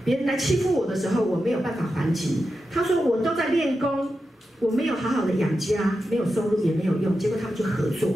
别人来欺负我的时候我没有办法还击。他说我都在练功，我没有好好的养家，没有收入也没有用。结果他们就合作，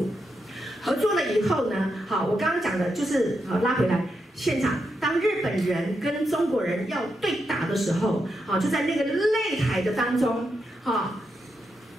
合作了以后呢，好，我刚刚讲的就是好拉回来现场，当日本人跟中国人要对打的时候，好，就在那个擂台的当中，好。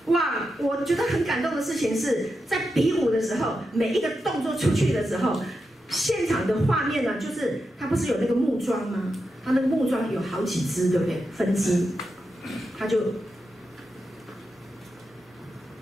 哇，我觉得很感动的事情是在比武的时候，每一个动作出去的时候，现场的画面呢，就是他不是有那个木桩吗？他那个木桩有好几支，对不对？分支，他就，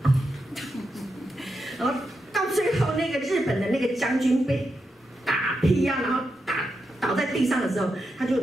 然后到最后那个日本的那个将军被打劈啊，然后打倒在地上的时候，他就。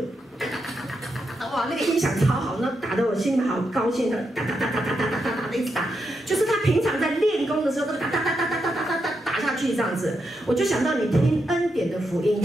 哇，那个音响超好，那打得我心里好高兴的，哒哒哒哒哒哒哒哒哒的一直打，就是他平常在练功的时候都哒哒哒哒哒哒哒哒打下去这样子，我就想到你听恩典的福音，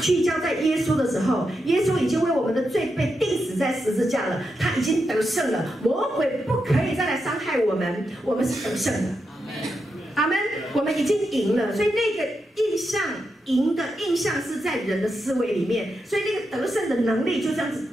聚焦在耶稣的时候，耶稣已经为我们的罪被钉死在十字架了，他已经得胜了，魔鬼不可以再来伤害我们，我们是得胜的，阿门，我们已经赢了，所以那个印象赢的印象是在人的思维里面，所以那个得胜的能力就这样子。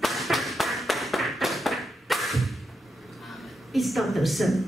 一直到得胜，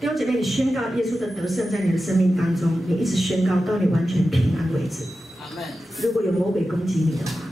弟兄姐妹，你宣告耶稣的得胜在你的生命当中，你一直宣告到你完全平安为止。阿门。如果有魔鬼攻击你的话，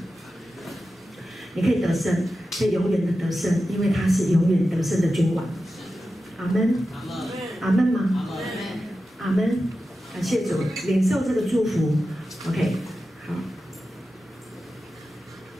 你可以得胜，可以永远的得胜，因为他是永远得胜的君王。阿门。阿门吗？阿门。感谢主，领受这个祝福。OK，好，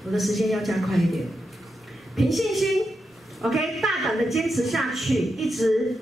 我的时间要加快一点，凭信心。OK，大胆的坚持下去，一直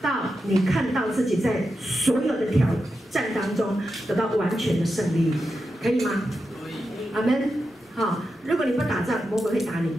到你看到自己在所有的挑战当中得到完全的胜利，可以吗？可以。阿门。好，如果你不打仗，魔鬼会打你，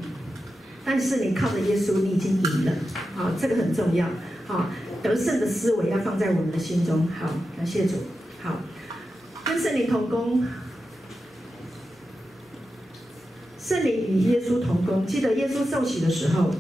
但是你靠着耶稣，你已经赢了。好，这个很重要。好，得胜的思维要放在我们的心中。好，感谢主。好，跟圣灵同工。圣灵与耶稣同工，记得耶稣受洗的时候，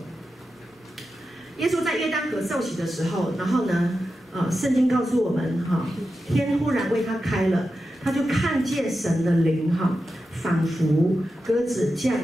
耶稣在约旦河受洗的时候，然后呢，啊，圣经告诉我们，哈，天忽然为他开了，他就看见神的灵，哈，仿佛鸽子降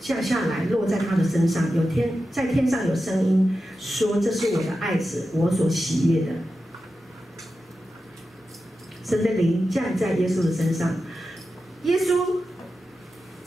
降下来，落在他的身上，有天在天上有声音说：“这是我的爱子，我所喜悦的。”神的灵降在耶稣的身上，耶稣。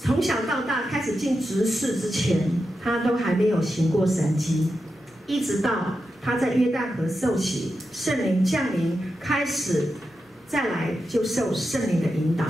从小到大，开始进执事之前，他都还没有行过神迹，一直到他在约旦河受洗，圣灵降临，开始再来就受圣灵的引导。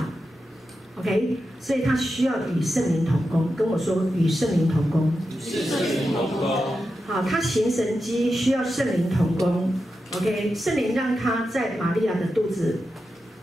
OK，所以他需要与圣灵同工。跟我说，与圣灵同工。与圣灵同工。好，他行神迹需要圣灵同工。OK，圣灵让他在玛利亚的肚子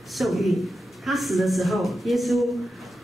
受孕，他死的时候，耶稣。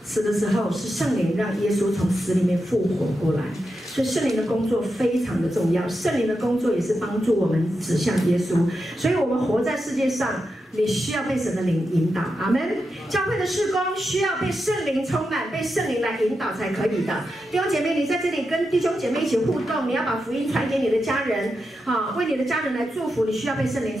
死的时候是圣灵让耶稣从死里面复活过来，所以圣灵的工作非常的重要，圣灵的工作也是帮助我们指向耶稣，所以我们活在世界上。你需要被神的灵引导，阿门。教会的事工需要被圣灵充满，被圣灵来引导才可以的。弟兄姐妹，你在这里跟弟兄姐妹一起互动，你要把福音传给你的家人，啊，为你的家人来祝福。你需要被圣灵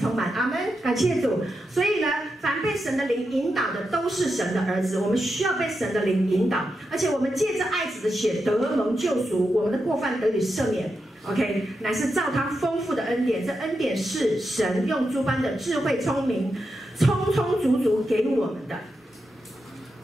充满，阿门。感谢主。所以呢，凡被神的灵引导的，都是神的儿子。我们需要被神的灵引导，而且我们借着爱子的血得蒙救赎，我们的过犯得以赦免。OK，乃是照他丰富的恩典，这恩典是神用诸般的智慧聪明，充充足足给我们的。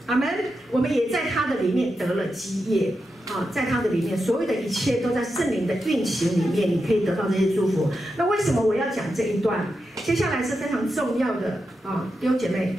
阿门。我们也在他的里面得了基业啊，在他的里面，所有的一切都在圣灵的运行里面，你可以得到这些祝福。那为什么我要讲这一段？接下来是非常重要的啊，弟兄姐妹，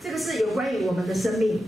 这个是有关于我们的生命，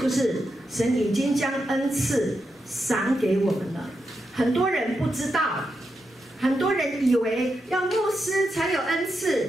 就是神已经将恩赐赏给我们了。很多人不知道，很多人以为要牧师才有恩赐，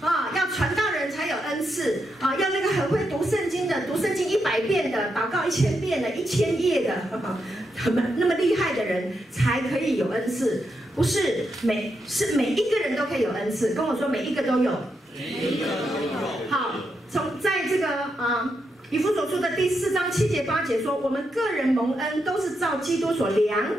啊，要传道人才有恩赐，啊，要那个很会读圣经的，读圣经一百遍的，祷告一千遍的，一千页的，很那么厉害的人才可以有恩赐。不是每是每一个人都可以有恩赐，跟我说每一个都有，每一个都有。好，从在这个啊。以弗所书的第四章七节八节说，我们个人蒙恩都是照基督所量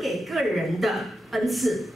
给个人的恩赐。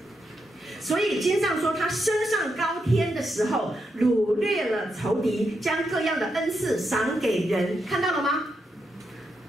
所以经上说，他升上高天的时候，掳掠了仇敌，将各样的恩赐赏给人。看到了吗？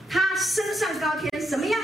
他升上高天，什么样？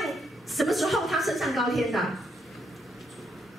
什么时候他升上高天的？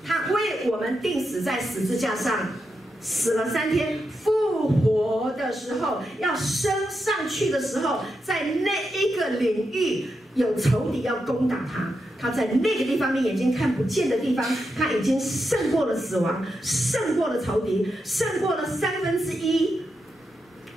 他为我们钉死在十字架上。死了三天，复活的时候，要升上去的时候，在那一个领域有仇敌要攻打他，他在那个地方你眼睛看不见的地方，他已经胜过了死亡，胜过了仇敌，胜过了三分之一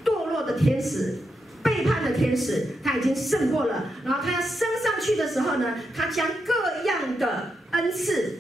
堕落的天使、背叛的天使，他已经胜过了。然后他要升上去的时候呢，他将各样的恩赐。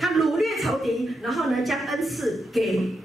他掳掠仇敌，然后呢，将恩赐给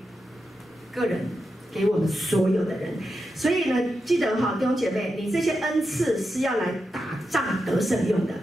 个人，给我们所有的人。所以呢，记得哈，弟兄姐妹，你这些恩赐是要来打仗得胜用的。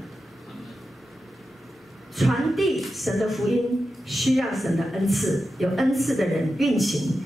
传递神的福音需要神的恩赐，有恩赐的人运行。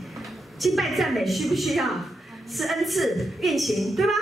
敬拜赞美需不需要？是恩赐运行，对吧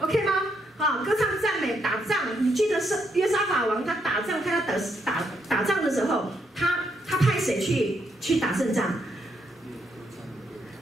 ？OK 吗？啊，歌唱赞美打仗，你记得是约沙法王他打仗，看他打打打仗的时候。他他派谁去去打胜仗？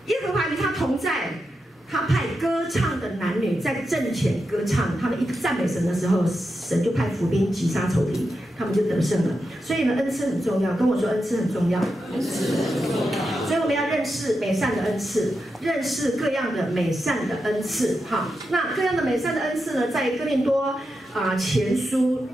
耶和华与他同在，他派歌唱的男女在阵前歌唱，他们一赞美神的时候，神就派伏兵击杀仇敌，他们就得胜了。所以呢，恩赐很重要。跟我说，恩赐很重要。恩赐很重要。所以我们要认识美善的恩赐，认识各样的美善的恩赐。好，那各样的美善的恩赐呢，在哥林多啊前书。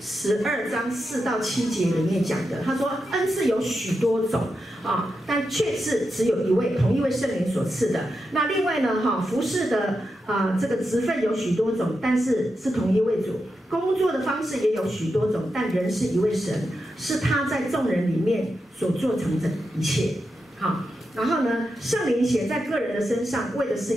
十二章四到七节里面讲的，他说恩赐有许多种啊，但却是只有一位，同一位圣灵所赐的。那另外呢，哈，服侍的啊，这个职分有许多种，但是是同一位主。工作的方式也有许多种，但人是一位神，是他在众人里面所做成的一切。好。然后呢，圣灵写在个人的身上，为的是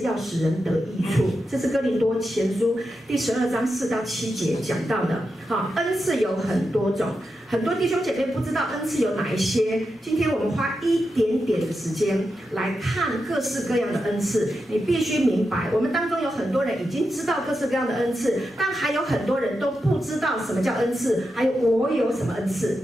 要使人得益处。这是哥林多前书第十二章四到七节讲到的。好，恩赐有很多种，很多弟兄姐妹不知道恩赐有哪一些。今天我们花一点点的时间来看各式各样的恩赐。你必须明白，我们当中有很多人已经知道各式各样的恩赐，但还有很多人都不知道什么叫恩赐，还有我有什么恩赐，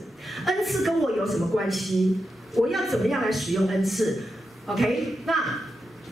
恩赐跟我有什么关系？我要怎么样来使用恩赐？OK，那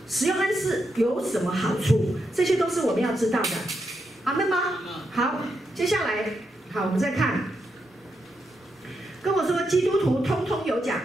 使用恩赐有什么好处？这些都是我们要知道的。阿门吗？好，接下来，好，我们再看，跟我说，基督徒通通有奖。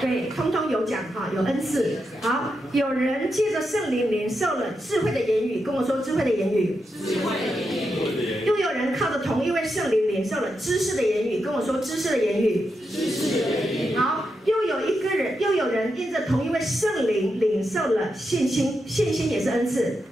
对，通通有奖哈，有恩赐。好，有人借着圣灵领受了智慧的言语，跟我说智慧的言语。智慧的言语。又有人靠着同一位圣灵领受了知识的言语，跟我说知识的言语。知识的言语。好，又有一个人，又有人因着同一位圣灵领受了信心，信心也是恩赐。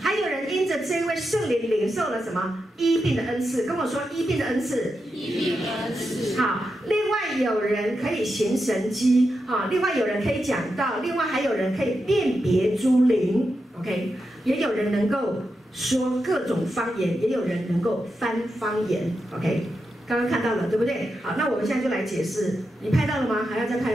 还有人因着这位圣灵领受了什么？医病的恩赐，跟我说医病的恩赐。医病的恩赐。好，另外有人可以行神迹，啊，另外有人可以讲道，另外还有人可以辨别诸灵。OK，也有人能够说各种方言，也有人能够翻方言。OK，刚刚看到了，对不对？好，那我们现在就来解释。你拍到了吗？还要再拍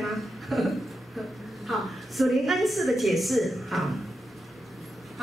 吗？好，属灵恩赐的解释。好，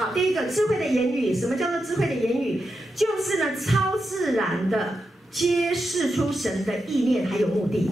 好，第一个智慧的言语，什么叫做智慧的言语？就是呢，超自然的揭示出神的意念还有目的。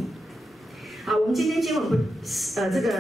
好，我们今天经文不，呃，这个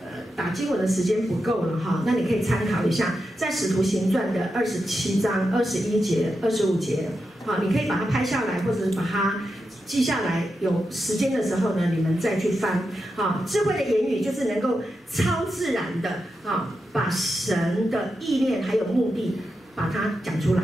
呃。打经文的时间不够了哈，那你可以参考一下，在使徒行传的二十七章二十一节、二十五节，好，你可以把它拍下来，或者是把它记下来。有时间的时候呢，你们再去翻。好，智慧的言语就是能够超自然的啊，把神的意念还有目的把它讲出来，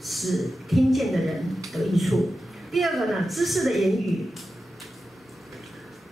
使听见的人得益处。第二个呢，知识的言语。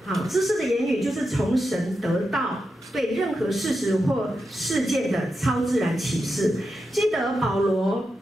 好，知识的言语就是从神得到对任何事实或事件的超自然启示。记得保罗，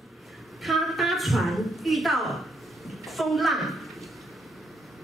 他搭船遇到风浪，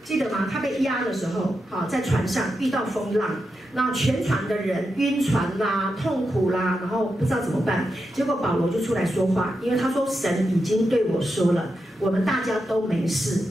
记得吗？他被压的时候，好，在船上遇到风浪，那全船的人晕船啦、痛苦啦，然后不知道怎么办。结果保罗就出来说话，因为他说神已经对我说了，我们大家都没事，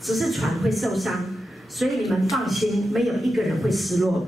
只是船会受伤。所以你们放心，没有一个人会失落。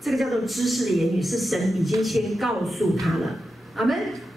这个叫做知识的言语，是神已经先告诉他了。阿门。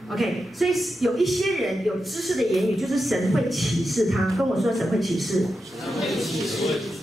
OK，所以有一些人有知识的言语，就是神会启示他。跟我说，神会启示。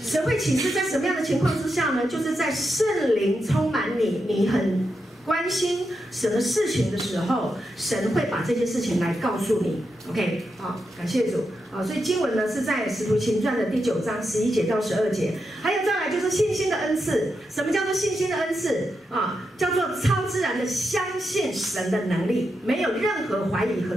神会启示，在什么样的情况之下呢？就是在圣灵充满你，你很。关心什么事情的时候，神会把这些事情来告诉你。OK，好，感谢主。好，所以经文呢是在使徒行传的第九章十一节到十二节。还有再来就是信心的恩赐。什么叫做信心的恩赐？啊，叫做超自然的相信神的能力，没有任何怀疑和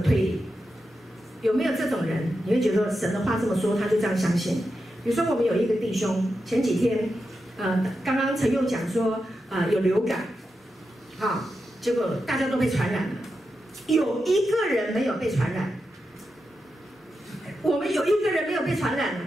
推理。有没有这种人？你会觉得神的话这么说，他就这样相信？比如说我们有一个弟兄，前几天，呃，刚刚陈佑讲说，呃，有流感。好，结果大家都被传染了，有一个人没有被传染。我们有一个人没有被传染了，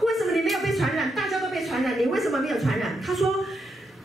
为什么你没有被传染？大家都被传染，你为什么没有传染？他说，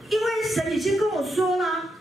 因为神已经跟我说了，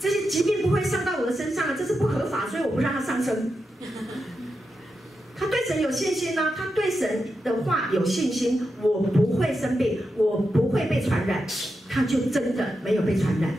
这些疾病不会上到我的身上了，这是不合法，所以我不让它上升。他对神有信心呢，他对神的话有信心，我不会生病，我不会被传染，他就真的没有被传染。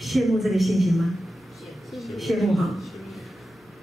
羡慕这个信心吗？羡慕哈。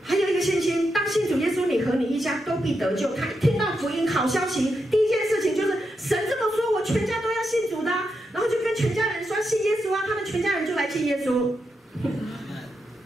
还有一个信心，当信主耶稣，你和你一家都必得救。他一听到福音好消息，第一件事情就是神这么说，我全家都要信主的，然后就跟全家人说信耶稣啊，他们全家人就来信耶稣，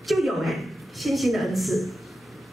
就有哎信心的恩赐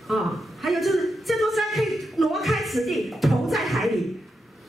啊。还有就是这座山可以挪开此地，投在海里，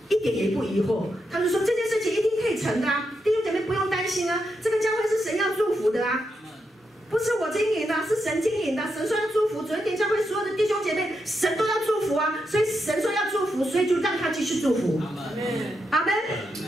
一点也不疑惑。他就说这件事情一定可以成的啊。不用担心啊，这个教会是神要祝福的啊，不是我经营的，是神经营的。神说要祝福，主恩典教会所有的弟兄姐妹，神都要祝福啊，所以神说要祝福，所以就让他继续祝福。阿门，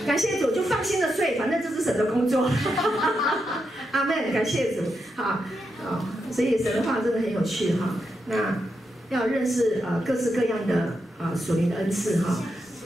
感谢主，就放心的睡，反正这是神的工作。阿门，感谢主，好，好，所以神的话真的很有趣哈。那要认识呃各式各样的啊属灵的恩赐哈。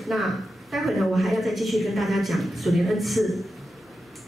那待会呢，我还要再继续跟大家讲属灵恩赐。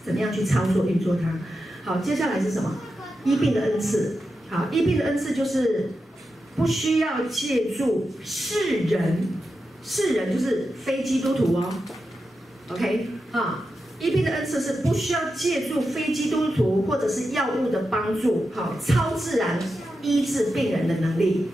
怎么样去操作运作它？好，接下来是什么？医病的恩赐。好，医病的恩赐就是不需要借助世人，世人就是非基督徒哦。OK 啊，医病的恩赐是不需要借助非基督徒或者是药物的帮助，好，超自然医治病人的能力。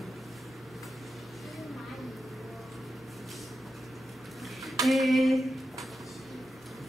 诶，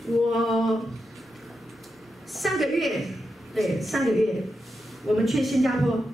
我。上个月，对，上个月，我们去新加坡，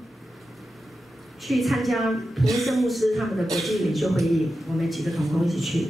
去参加皮约生牧师他们的国际领袖会议，我们几个同工一起去。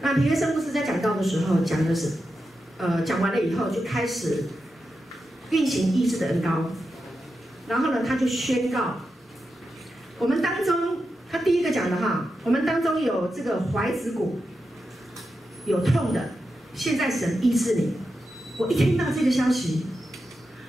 那皮约生牧师在讲道的时候讲的是，呃，讲完了以后就开始运行医治的恩膏，然后呢，他就宣告，我们当中，他第一个讲的哈，我们当中有这个怀子骨有痛的，现在神医治你。我一听到这个消息，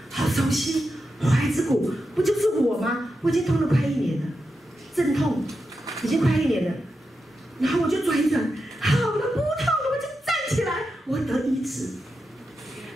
好熟悉，怀子骨不就是我吗？我已经痛了快一年了，阵痛已经快一年了，然后我就转一转，好了，不痛了，我就站起来，我得医治，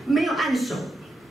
没有按手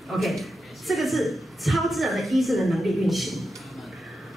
，OK，这个是超自然的医治的能力运行。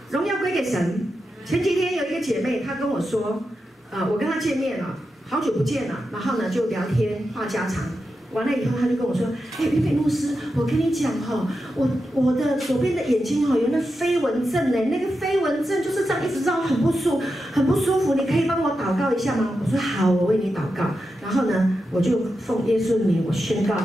荣耀归给神。前几天有一个姐妹，她跟我说，呃，我跟她见面了，好久不见了，然后呢就聊天话家常。完了以后，他就跟我说：“哎，佩佩牧师，我跟你讲哈，我我的左边的眼睛哈有那飞蚊症呢，那个飞蚊症就是这样一直让我，很不舒，很不舒服。你可以帮我祷告一下吗？”我说：“好，我为你祷告。”然后呢，我就奉耶稣的名，我宣告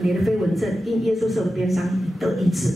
你的飞蚊症因耶稣受的鞭伤得医治。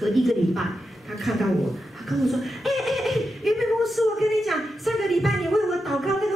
隔一个礼拜，他看到我，他跟我说：“哎哎哎，佩佩牧师，我跟你讲，上个礼拜你为我祷告那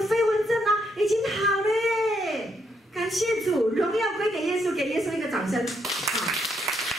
已经好了。”感谢主，荣耀归给耶稣，给耶稣一个掌声。好，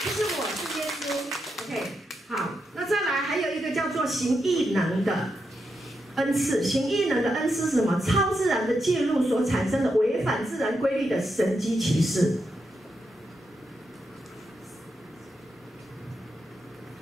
这是我是耶稣。OK，好，那再来还有一个叫做行异能的恩赐。行异能的恩赐是什么？超自然的介入所产生的违反自然规律的神迹奇事。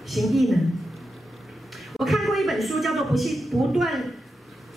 行异能，我看过一本书，叫做《不信不断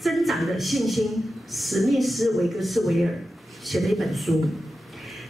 增长的信心》，史密斯维格斯维尔。写的一本书，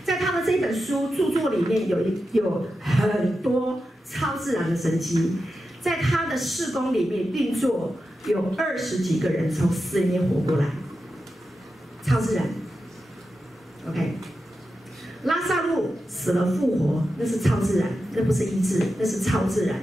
在他的这本书著作里面有一有很多超自然的神迹，在他的事工里面运作有二十几个人从死里面活过来，超自然。OK，拉萨路死了复活，那是超自然，那不是医治，那是超自然。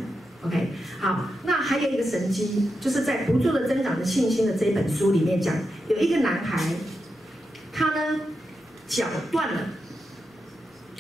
OK，好，那还有一个神迹，就是在不住的增长的信心的这本书里面讲，有一个男孩，他呢。脚断了，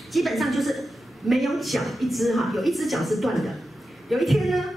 基本上就是没有脚一只哈，有一只脚是断的。有一天呢，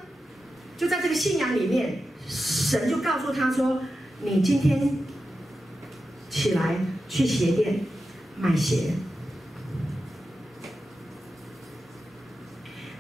就在这个信仰里面，神就告诉他说：“你今天起来去鞋店买鞋。”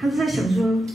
他就在想说：“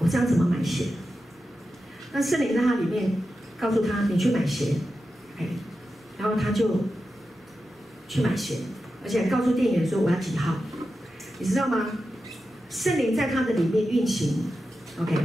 我这样怎么买鞋？”那圣灵在他里面告诉他：“你去买鞋。”哎，然后他就。去买鞋，而且告诉店员说我要几号，你知道吗？圣灵在他的里面运行，OK，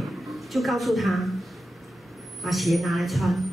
就告诉他把鞋拿来穿，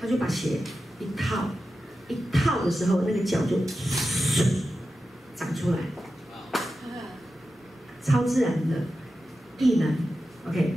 他就把鞋一套，一套的时候那个脚就 长出来，超自然的异能，OK，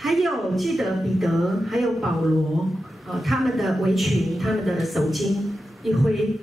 还有记得彼得还有保罗，哦，他们的围裙，他们的手巾一挥。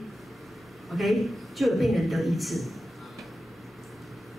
OK，就有病人得医治。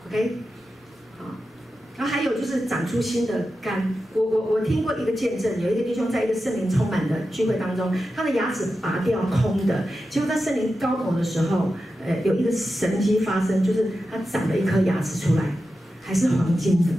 OK，好，然后还有就是长出新的肝。我我我听过一个见证，有一个弟兄在一个圣灵充满的聚会当中，他的牙齿拔掉空的，结果在圣灵高头的时候，呃，有一个神迹发生，就是他长了一颗牙齿出来，还是黄金的。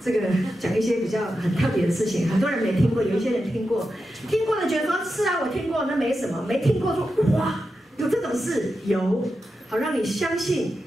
这个讲一些比较很特别的事情，很多人没听过，有一些人听过，听过的觉得说是啊，我听过，那没什么；没听过说哇，有这种事，有，好让你相信，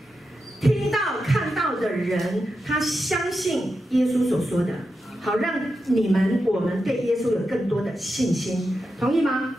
听到看到的人，他相信耶稣所说的，好让你们我们对耶稣有更多的信心，同意吗？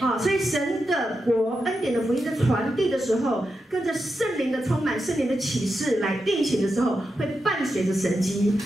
好，所以神的国恩典的福音在传递的时候，跟着圣灵的充满、圣灵的启示来运行的时候，会伴随着神迹。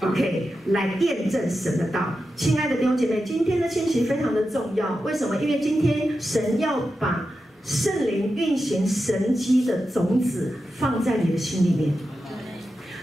OK，来验证神的道。亲爱的弟兄姐妹，今天的信息非常的重要。为什么？因为今天神要把圣灵运行神迹的种子放在你的心里面，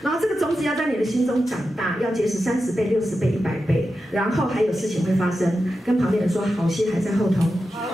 然后这个种子要在你的心中长大，要结实三十倍、六十倍、一百倍，然后还有事情会发生。跟旁边人说，好戏还在后头。好，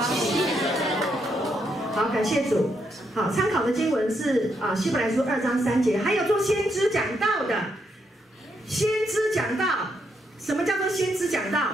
好感谢主。好，参考的经文是啊，希伯来书二章三节，还有做先知讲道的。先知讲道，什么叫做先知讲道？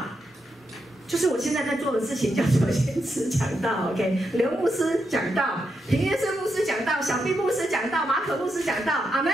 就是我现在在做的事情，叫做先知讲道。OK，刘牧师讲道，平原生牧师讲道，小毕牧师讲道，马可牧师讲道。阿门。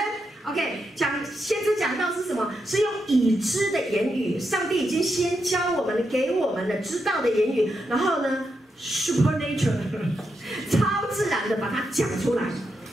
OK，讲先知讲道是什么？是用已知的言语，上帝已经先教我们，给我们的知道的言语，然后呢，supernatural，超自然的把它讲出来。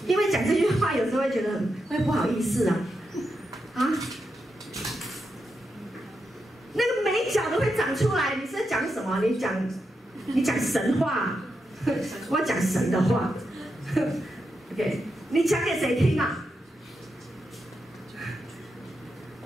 因为讲这句话有时候会觉得很会不好意思啊，啊。那个没脚的会长出来，你是在讲什么？你讲，你讲神话，我讲神的话。OK，你讲给谁听啊？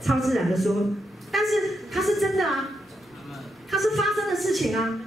超自然的说，但是它是真的啊，它是发生的事情啊。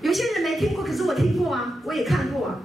有些人没听过，可是我听过啊，我也看过啊。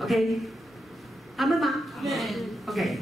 OK，阿门吗？OK，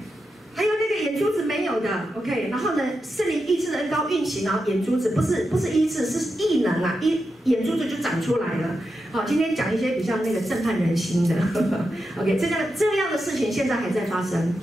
还有那个眼珠子没有的，OK，然后呢，圣灵意志的恩膏运行，然后眼珠子不是不是医治，是异能啊，一眼珠子就长出来了。好，今天讲一些比较那个震撼人心的，OK，这样这样的事情现在还在发生，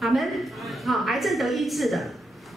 阿门。好，癌症得医治的，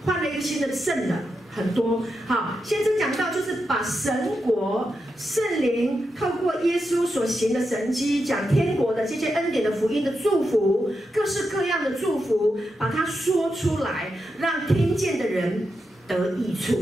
换了一个新的肾的。很多好，先生讲到就是把神国、圣灵透过耶稣所行的神迹，讲天国的这些恩典的福音的祝福，各式各样的祝福，把它说出来，让听见的人得益处。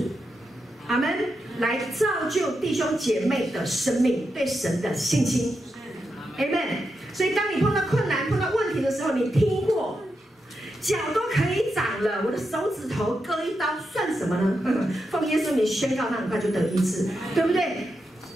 阿门，来造就弟兄姐妹的生命，对神的信心。阿门。所以当你碰到困难、碰到问题的时候，你听过。脚都可以长了，我的手指头割一刀算什么呢？奉耶稣名宣告，他很快就得医治，对不对？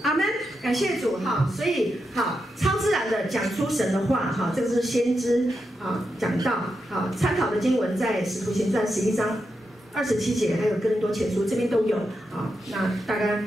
阿门，感谢主哈。所以好，超自然的讲出神的话哈，这个是先知啊讲到好，参考的经文在使徒行传十一章二十七节，还有哥林多前书这边都有啊。那大概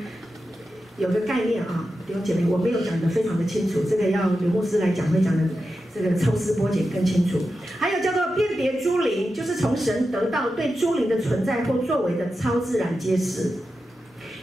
有个概念啊，弟兄姐妹，我没有讲得非常的清楚，这个要刘牧师来讲会讲的。这个抽丝剥茧更清楚，还有叫做辨别诸灵，就是从神得到对诸灵的存在或作为的超自然揭示。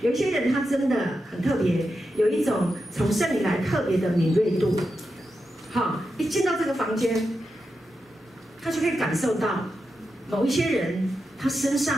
有一些人他真的很特别，有一种从圣灵来特别的敏锐度。好，一进到这个房间，他就可以感受到某一些人他身上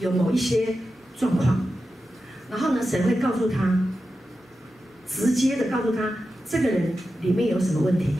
有某一些状况，然后呢，神会告诉他，直接的告诉他这个人里面有什么问题。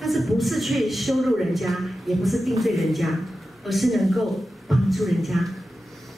但是不是去羞辱人家，也不是定罪人家，而是能够帮助人家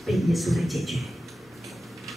被耶稣来解决。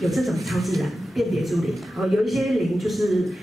有这种超自然辨别诸灵，哦，有一些灵就是，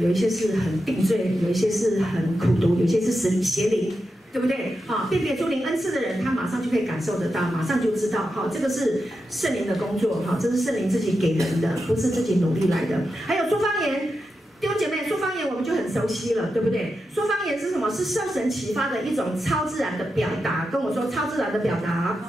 有一些是很定罪，有一些是很苦毒，有一些是神邪灵，对不对？啊，辨别诸灵恩赐的人，他马上就可以感受得到，马上就知道，好，这个是圣灵的工作，哈，这是圣灵自己给人的，不是自己努力来的。还有说方言。弟兄姐妹，说方言我们就很熟悉了，对不对？说方言是什么？是受神启发的一种超自然的表达。跟我说，超自然的表达。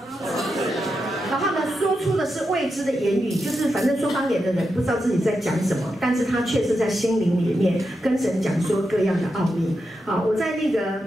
然后呢，说出的是未知的言语，就是反正说方言的人不知道自己在讲什么，但是他却是在心灵里面跟神讲说各样的奥秘。好，我在那个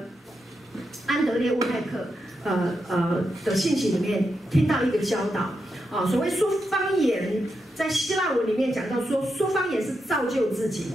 安德烈乌奈克呃呃的信息里面听到一个教导啊，所谓说方言，在希腊文里面讲到说，说方言是造就自己。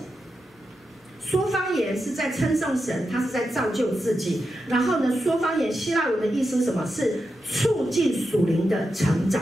说方言是在称颂神，他是在造就自己。然后呢，说方言希腊文的意思是什么？是促进属灵的成长，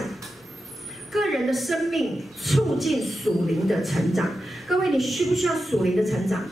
个人的生命促进属灵的成长。各位，你需不需要属灵的成长？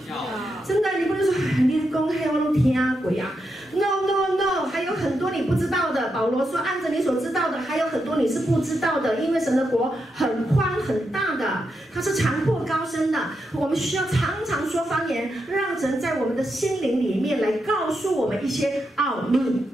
真的，你不能说你公黑我都听啊鬼啊。No no no，还有很多你不知道的。保罗说，按着你所知道的，还有很多你是不知道的。因为神的国很宽很大的，它是长阔高深的。我们需要常常说方言，让神在我们的心灵里面来告诉我们一些奥秘。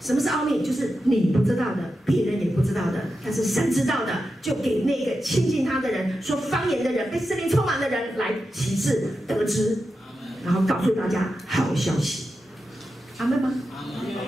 什么是奥秘？就是你不知道的，别人也不知道的，但是神知道的，就给那个亲近他的人，说方言的人，被圣灵充满的人来启示得知，然后告诉大家好消息。阿门吗？阿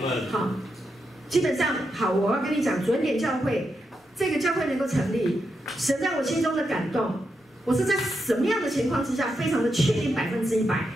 门。好，基本上好，我要跟你讲，准点教会这个教会能够成立，神在我心中的感动，我是在什么样的情况之下，非常的确定百分之一百，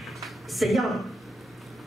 神要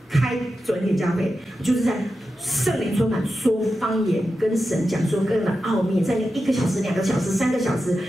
开准点教会，就是在圣灵充满说方言，跟神讲说各样的奥秘，在那一个小时、两个小时、三个小时，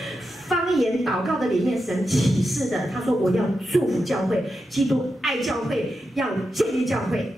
方言祷告的里面，神启示的，他说我要祝福教会，基督爱教会，要建立教会。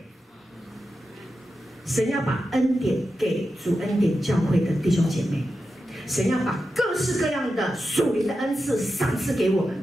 神要把恩典给主恩典教会的弟兄姐妹，神要把各式各样的属灵的恩赐赏赐给我们，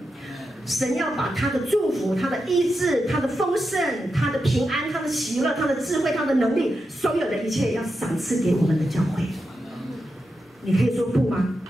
神要把他的祝福、他的医治、他的丰盛、他的平安、他的喜乐、他的智慧、他的能力，所有的一切要赏赐给我们的教会。你可以说不吗？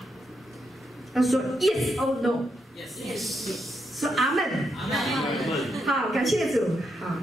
要说 yes or no？Yes yes。说阿门。阿门。好，感谢主。好。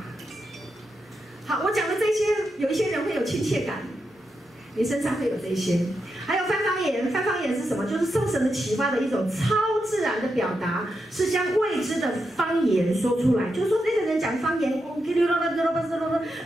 好，我讲的这些，有一些人会有亲切感，你身上会有这些。还有翻方言，翻方言是什么？就是受神的启发的一种超自然的表达，是将未知的方言说出来。就是说，那个人讲方言，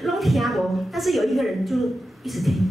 拢听不，但是有一个人就一直听，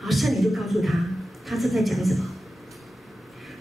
然后圣灵就告诉他，他是在讲什么，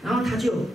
然后他就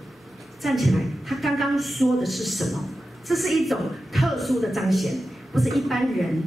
站起来，他刚刚说的是什么？这是一种特殊的彰显，不是一般人。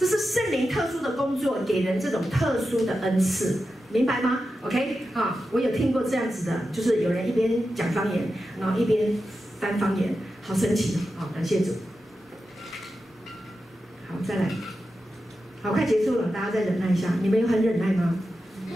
这是圣灵特殊的工作，给人这种特殊的恩赐，明白吗？OK，啊，我有听过这样子的，就是有人一边讲方言，然后一边翻方言，好神奇，好，感谢主。好，再来，好，快结束了，大家再忍耐一下，你们有很忍耐吗？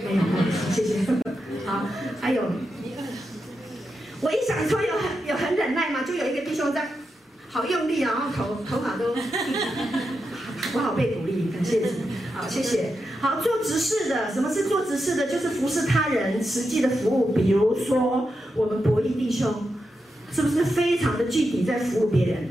没有，好，谢谢。好，还有，我一想说有很有很忍耐嘛，就有一个弟兄在，好用力，然后头头发都。我好被鼓励，感谢主。好，谢谢。好，做执事的，什么是做执事的？就是服侍他人，实际的服务。比如说，我们博弈弟兄，是不是非常的具体在服务别人？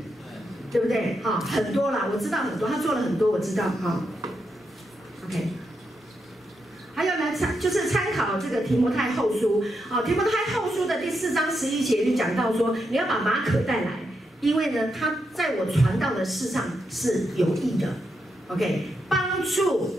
对不对？好，很多啦，我知道很多，他做了很多，我知道。哈，OK。还有呢，参就是参考这个提摩太后书。好，提摩太后书的第四章十一节就讲到说，你要把马可带来。因为呢，他在我传道的事上是有益的，OK，帮助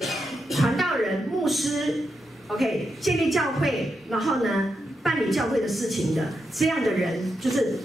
传道人、牧师，OK，建立教会，然后呢，办理教会的事情的这样的人，就是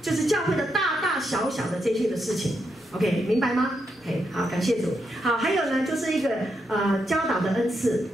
就是教会的大大小小的这些的事情，OK，明白吗？OK，好，感谢主。好，还有呢，就是一个呃教导的恩赐。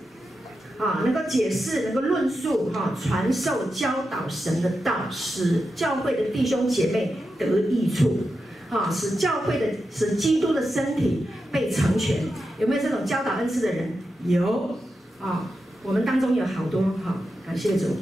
啊，能够解释，能够论述，哈、啊，传授、教导神的道，使教会的弟兄姐妹得益处，啊，使教会的、使基督的身体被成全。有没有这种教导恩赐的人？有，啊，我们当中有好多，哈、感谢主。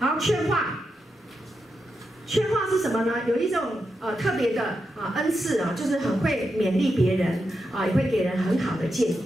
好，劝化，劝化是什么呢？有一种呃特别的啊恩赐啊，就是很会勉励别人，啊，也会给人很好的建议。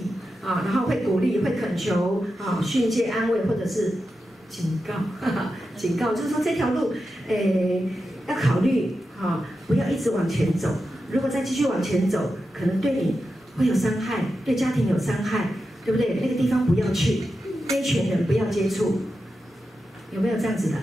啊，然后会鼓励，会恳求，啊，训诫、安慰，或者是警告，哈哈，警告，就是说这条路，诶，要考虑，啊，不要一直往前走。如果再继续往前走，可能对你会有伤害，对家庭有伤害，对不对？那个地方不要去，那一群人不要接触，有没有这样子的？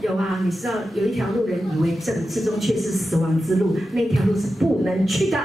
有啊，你知道有一条路，人以为正，至终却是死亡之路，那条路是不能去的。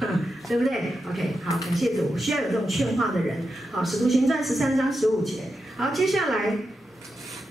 对不对？OK，好，感谢主，需要有这种劝化的人。好，使徒行传十三章十五节。好，接下来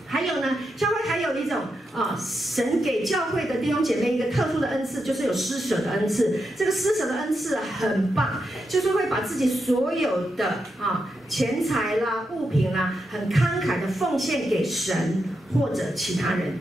还有呢，教会还有一种啊，神给教会的弟兄姐妹一个特殊的恩赐，就是有施舍的恩赐。这个施舍的恩赐很棒，就是会把自己所有的啊钱财啦、物品啦，很慷慨的奉献给神或者其他人。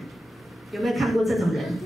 有没有看过这种人？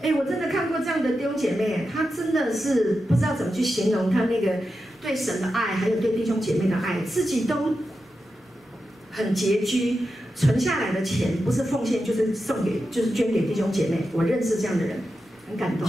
哎，我真的看过这样的弟兄姐妹，她真的是不知道怎么去形容她那个对神的爱，还有对弟兄姐妹的爱，自己都很拮据，存下来的钱不是奉献就是送给，就是捐给弟兄姐妹。我认识这样的人，很感动。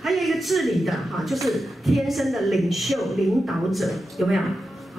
还有一个治理的哈，就是天生的领袖、领导者，有没有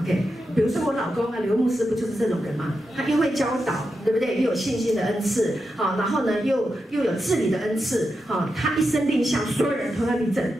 ？OK。比如说我老公啊，刘牧师不就是这种人吗？他又会教导，对不对？又有信心的恩赐，好，然后呢，又又有治理的恩赐，好，他一声令下，所有人都要立正。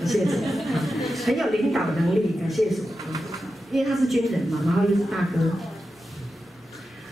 感谢主，很有领导能力，感谢主。因为他是军人嘛，然后又是大哥。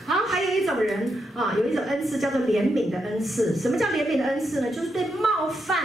好，还有一种人啊，有一种恩赐叫做怜悯的恩赐。什么叫怜悯的恩赐呢？就是对冒犯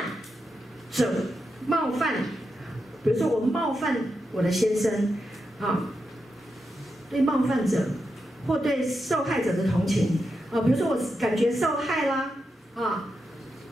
者冒犯，比如说我冒犯我的先生。啊，对冒犯者或对受害者的同情啊，比如说我感觉受害啦，啊，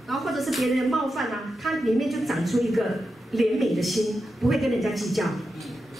然后或者是别人冒犯啊，它里面就长出一个怜悯的心，不会跟人家计较，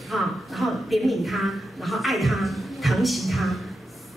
啊，然后怜悯他，然后爱他，疼惜他，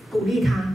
鼓励他，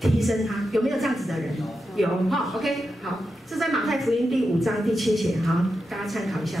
提升他，有没有这样子的人？有，哈，OK，好，这在马太福音第五章第七节，好，大家参考一下。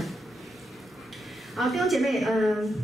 好，弟兄姐妹，嗯、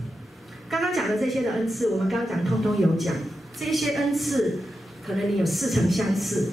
刚刚讲的这些的恩赐，我们刚刚讲通通有讲。这些恩赐，可能你有似曾相识。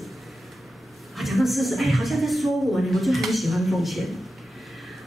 啊，讲到事实，哎，好像在说我呢，我就很喜欢奉献。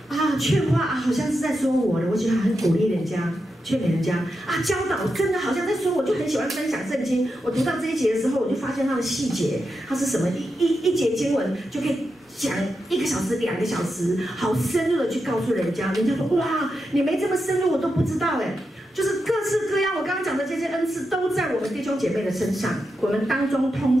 啊，劝化啊，好像是在说我呢，我就很鼓励人家，劝勉人家。啊，教导真的好像在说我，就很喜欢分享圣经。我读到这一节的时候，我就发现它的细节，它是什么？一一一节经文就可以讲一个小时、两个小时，好深入的去告诉人家。人家说哇，你没这么深入，我都不知道哎。就是各式各样，我刚刚讲的这些恩赐都在我们弟兄姐妹的身上，我们当中通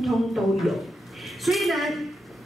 通都有。所以呢，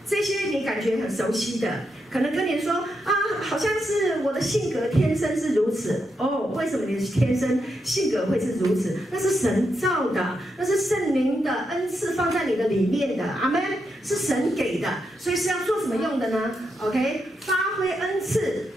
这些你感觉很熟悉的，可能跟你说啊，好像是我的性格天生是如此哦。为什么你的天生性格会是如此？那是神造的，那是圣灵的恩赐放在你的里面的。阿门，是神给的，所以是要做什么用的呢？OK，发挥恩赐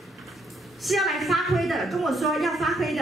是要来发挥的。跟我说要发挥的。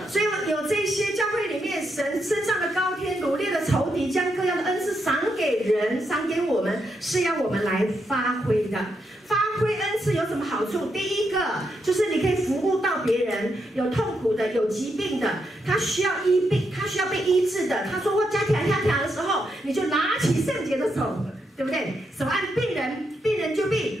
所以有这些教会里面，神身上的高天，掳掠的仇敌，将各样的恩赐赏给人，赏给我们，是要我们来发挥的。发挥恩赐有什么好处？第一个就是你可以服务到别人，有痛苦的，有疾病的，他需要医病，他需要被医治的。他说我加条加条的时候，你就拿起圣洁的手，对不对？手按病人，病人就病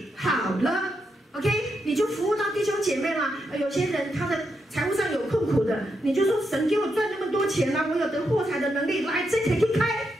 好了。OK，你就服务到弟兄姐妹了。有些人他的财务上有困苦的，你就说神给我赚那么多钱啦，我有得获财的能力，来这钱去开，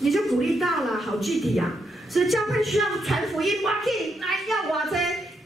你就鼓励到了，好具体呀、啊。所以教会需要传福音，哇，K 来要我这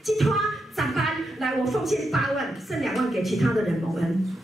寄托长班，来我奉献八万，剩两万给其他的人蒙恩，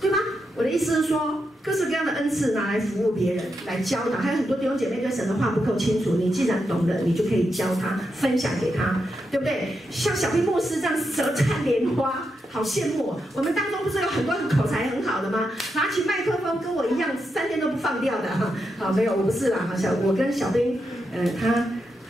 对吗？我的意思是说。各式各样的恩赐拿来服务别人，来教导。还有很多弟兄姐妹对神的话不够清楚，你既然懂了，你就可以教他，分享给他，对不对？像小兵牧师这样舌灿莲花，好羡慕。我们当中不是有很多口才很好的吗？拿起麦克风跟我一样，三天都不放掉的哈。好，没有，我不是啦。好，小我跟小兵，呃，他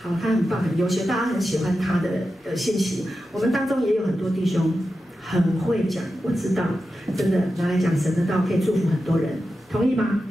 好，他很棒，很优秀，大家很喜欢他的的信息。我们当中也有很多弟兄。很会讲，我知道，真的拿来讲神的道，可以祝福很多人，同意吗？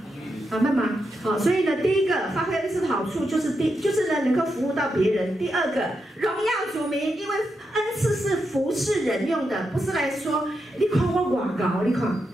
好，慢吗？好，所以呢，第一个发挥恩赐的好处就是第，就是呢能够服务到别人。第二个，荣耀主名，因为恩赐是服侍人用的，不是来说你看我外高，你看，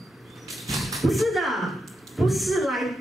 不是的，不是来。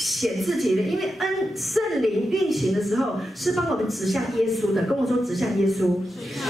显自己的，因为恩圣灵运行的时候是帮我们指向耶稣的。跟我说指向耶稣，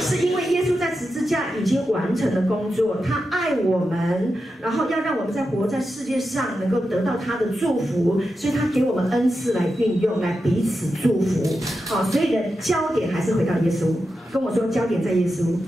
是因为耶稣在十字架已经完成了工作，他爱我们，然后要让我们在活在世界上能够得到他的祝福，所以他给我们恩赐来运用，来彼此祝福。好，所以的焦点还是回到耶稣。跟我说焦点在耶稣，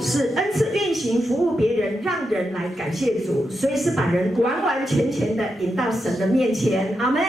是恩赐运行，服务别人，让人来感谢主，所以是把人完完全全的引到神的面前，阿门。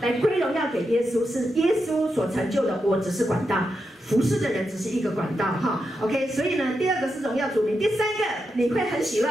来归荣耀给耶稣，是耶稣所成就的，我只是管道，服侍的人只是一个管道，哈。OK，所以呢，第二个是荣耀主名，第三个你会很喜乐，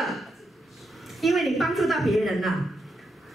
因为你帮助到别人了，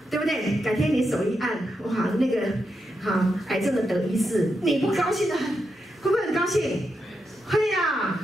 对不对？改天你手一按，哇，那个好癌症的得医治，你不高兴的很。会不会很高兴？会呀、啊，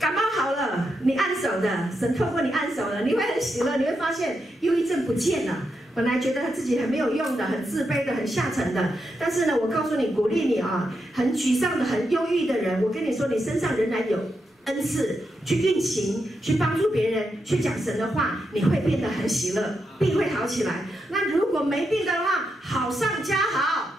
感冒好了，你按手的，神透过你按手了，你会很喜乐，你会发现忧郁症不见了。本来觉得他自己很没有用的，很自卑的，很下沉的，但是呢，我告诉你，鼓励你啊，很沮丧的，很忧郁的人，我跟你说，你身上仍然有恩赐去运行，去帮助别人，去讲神的话，你会变得很喜乐，病会好起来。那如果没病的话，好上加好。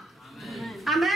阿门。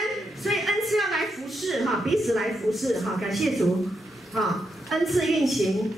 所以恩赐要来服侍哈，彼此来服侍哈，感谢主，哈，恩赐运行，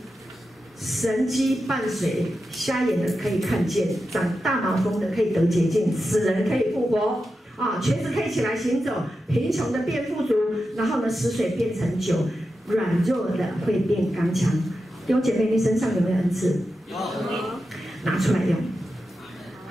神迹伴随，瞎眼的可以看见，长大麻风的可以得洁净，死人可以复活，啊，瘸子可以起来行走，贫穷的变富足，然后呢，死水变成酒，软弱的会变刚强。弟兄姐妹，你身上有没有恩赐？有，拿出来用，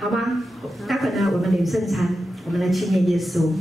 好吗？待会呢，我们领圣餐，我们来纪念耶稣。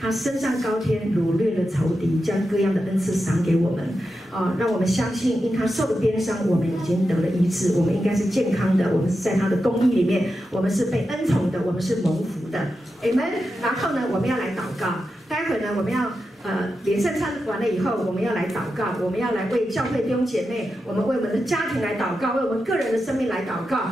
他升上高天，掳掠了仇敌，将各样的恩赐赏给我们，啊，让我们相信，因他受了鞭伤，我们已经得了医治，我们应该是健康的，我们是在他的公义里面，我们是被恩宠的，我们是蒙福的，Amen。然后呢，我们要来祷告，待会呢，我们要。呃，领圣餐完了以后，我们要来祷告，我们要来为教会弟兄姐妹，我们为我们的家庭来祷告，为我们个人的生命来祷告，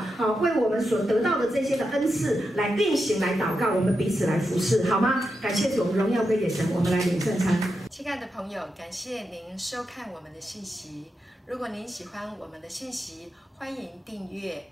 好，为我们所得到的这些的恩赐来运行来祷告，我们彼此来服侍，好吗？感谢主，荣耀归给神，我们来领圣餐。亲爱的朋友，感谢您收看我们的信息。如果您喜欢我们的信息，欢迎订阅。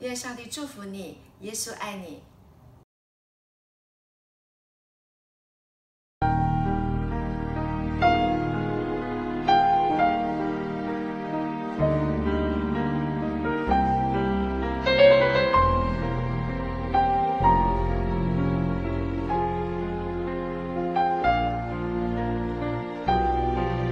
愿上帝祝福你，耶稣爱你。